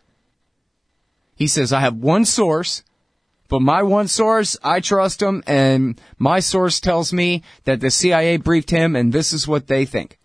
He says, I have one source, but my one source, I trust him, and my source tells me that the CIA briefed him, and this is what they think.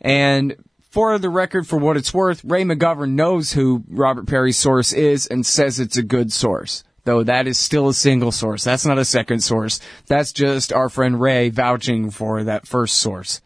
And for the record, for what it's worth, Ray McGovern knows who Robert Parry's source is and says it's a good source though that is still a single source. That's not a second source. That's just our friend Ray vouching for that first source.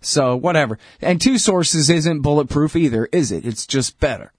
So whatever. And two sources isn't bulletproof either, is it? It's just better.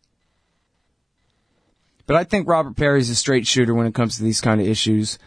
But I think Robert Parry's a straight shooter when it comes to these kind of issues.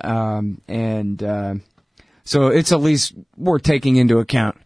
Um, and, uh, so it's at least worth taking into account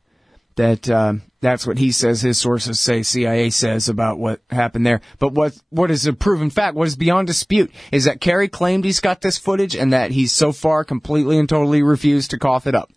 that, uh, that's what he says his sources say CIA says about what happened there. But what what is a proven fact, what is beyond dispute, is that Kerry claimed he's got this footage and that he's so far completely and totally refused to cough it up.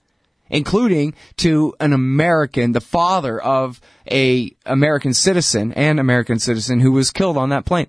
Including to an American, the father of a American citizen and American citizen who was killed on that plane.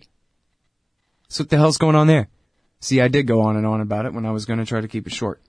So what the hell's going on there? See, I did go on and on about it when I was going to try to keep it short.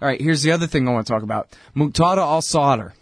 All right, here's the other thing I want to talk about. Muqtada al-Sadr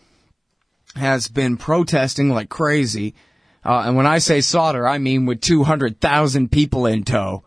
has been protesting like crazy. Uh, and when I say Sadr, I mean with 200,000 people in tow.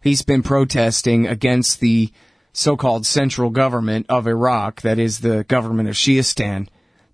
He's been protesting against the so-called central government of Iraq, that is the government of Shiistan,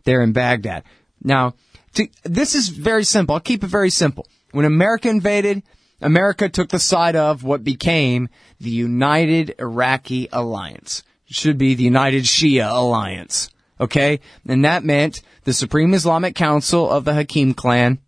there in Baghdad. Now, to, this is very simple. I'll keep it very simple. When America invaded, America took the side of what became the United Iraqi Alliance. It should be the United Shia Alliance. Okay? And that meant the Supreme Islamic Council of the Hakim clan,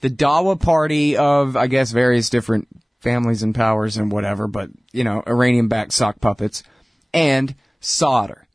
the Dawa party of, I guess, various different families and powers and whatever, but, you know, Iranian backed sock puppets, and Sadr.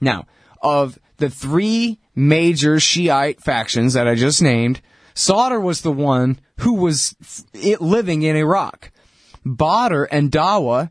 Now, of the three major Shiite factions that I just named, Sadr was the one who was living in Iraq. Badr and Dawa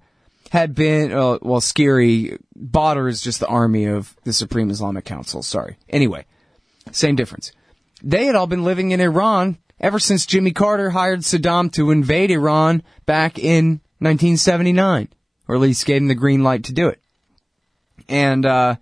had been, uh, well, scary. Badr is just the army of the Supreme Islamic Council. Sorry. Anyway, same difference. They had all been living in Iran ever since Jimmy Carter hired Saddam to invade Iran back in 1979, or at least gave him the green light to do it. And, uh,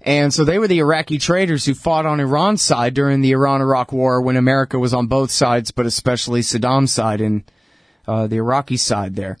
and so they were the Iraqi traders who fought on Iran's side during the Iran-Iraq war when America was on both sides, but especially Saddam's side and uh, the Iraqi side there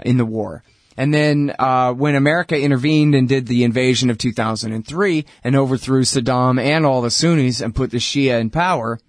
in the war. And then uh, when America intervened and did the invasion of 2003 and overthrew Saddam and all the Sunnis and put the Shia in power,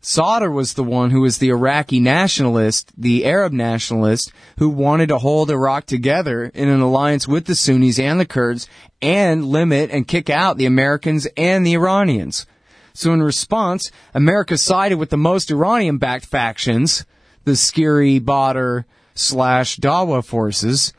Sadr was the one who was the Iraqi nationalist, the Arab nationalist, who wanted to hold Iraq together in an alliance with the Sunnis and the Kurds and limit and kick out the Americans and the Iranians. So in response, America sided with the most Iranian-backed factions, the SCIRI, Badr, slash Dawa forces,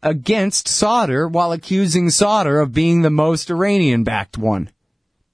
against Sadr while accusing Sadr of being the most Iranian-backed one.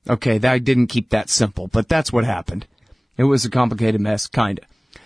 Okay, I didn't keep that simple, but that's what happened. It was a complicated mess, kinda.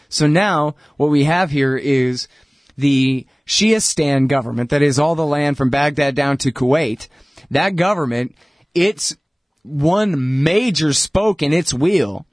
So now, what we have here is the Shiistan government, that is all the land from Baghdad down to Kuwait. That government, its one major spoke in its wheel,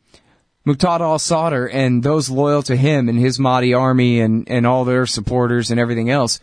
Muqtada al-Sadr and those loyal to him and his Mahdi army and, and all their supporters and everything else,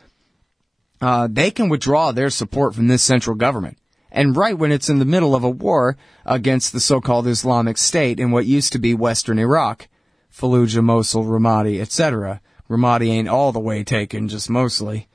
uh, they can withdraw their support from this central government. And right when it's in the middle of a war against the so-called Islamic State in what used to be Western Iraq, Fallujah, Mosul, Ramadi, etc. Ramadi ain't all the way taken, just mostly.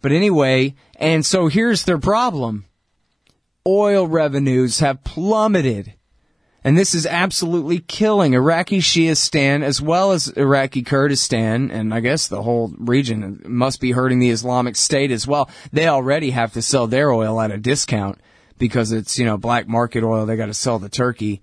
But anyway, and so here's their problem. Oil revenues have plummeted. And this is absolutely killing Iraqi Shiistan as well as Iraqi Kurdistan, and I guess the whole region must be hurting the Islamic State as well. They already have to sell their oil at a discount because it's, you know, black market oil. They got to sell to Turkey,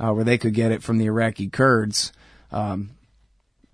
uh, where they could get it from the Iraqi Kurds, um,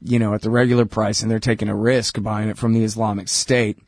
you know, at the regular price, and they're taking a risk buying it from the Islamic State.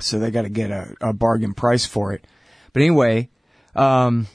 So they got to get a, a bargain price for it. But anyway, um,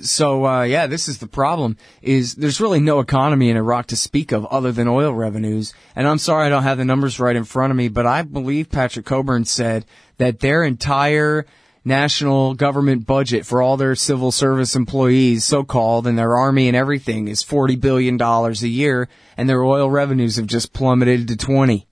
so uh, yeah, this is the problem. Is there's really no economy in Iraq to speak of other than oil revenues. And I'm sorry I don't have the numbers right in front of me, but I believe Patrick Cockburn said that their entire national government budget for all their civil service employees, so-called, and their army and everything is forty billion dollars a year, and their oil revenues have just plummeted to twenty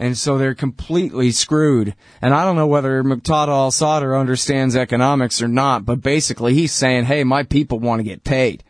and so they're completely screwed. And I don't know whether Muqtada al-Sadr understands economics or not, but basically he's saying, hey, my people want to get paid.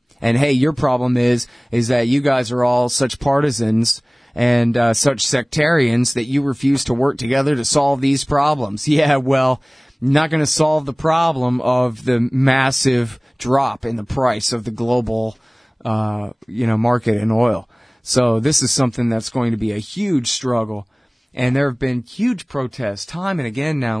And hey, your problem is, is that you guys are all such partisans and uh, such sectarians that you refuse to work together to solve these problems. Yeah, well, not going to solve the problem of the massive drop in the price of the global, uh, you know, market in oil. So this is something that's going to be a huge struggle. And there have been huge protests time and again now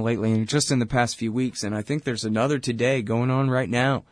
lately, and just in the past few weeks. And I think there's another today going on right now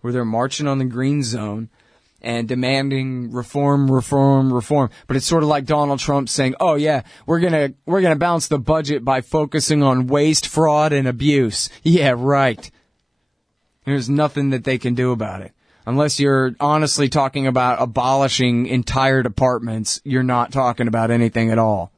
where they're marching on the green zone and demanding reform, reform, reform. But it's sort of like Donald Trump saying, "Oh yeah, we're gonna we're gonna balance the budget by focusing on waste, fraud, and abuse." Yeah, right. There's nothing that they can do about it unless you're honestly talking about abolishing entire departments, you're not talking about anything at all.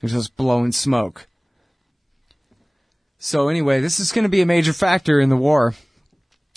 You're just blowing smoke. So anyway, this is going to be a major factor in the war.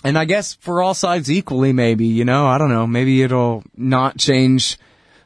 And I guess for all sides equally, maybe, you know, I don't know, maybe it'll not change,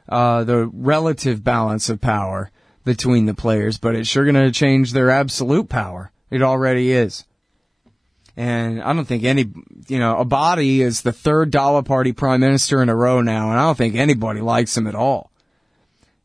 uh, the relative balance of power between the players, but it's sure going to change their absolute power. It already is. And I don't think any, you know, Abadi is the third Dawa Party prime minister in a row now, and I don't think anybody likes him at all.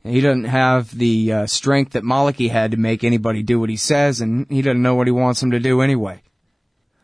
He doesn't have the uh, strength that Maliki had to make anybody do what he says, and he doesn't know what he wants them to do anyway.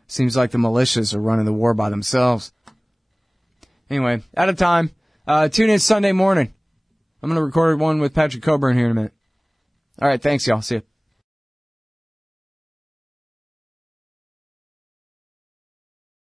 Seems like the militias are running the war by themselves. Anyway, out of time. Uh, tune in Sunday morning. I'm going to record one with Patrick Cockburn here in a minute. All right, thanks, y'all. See you.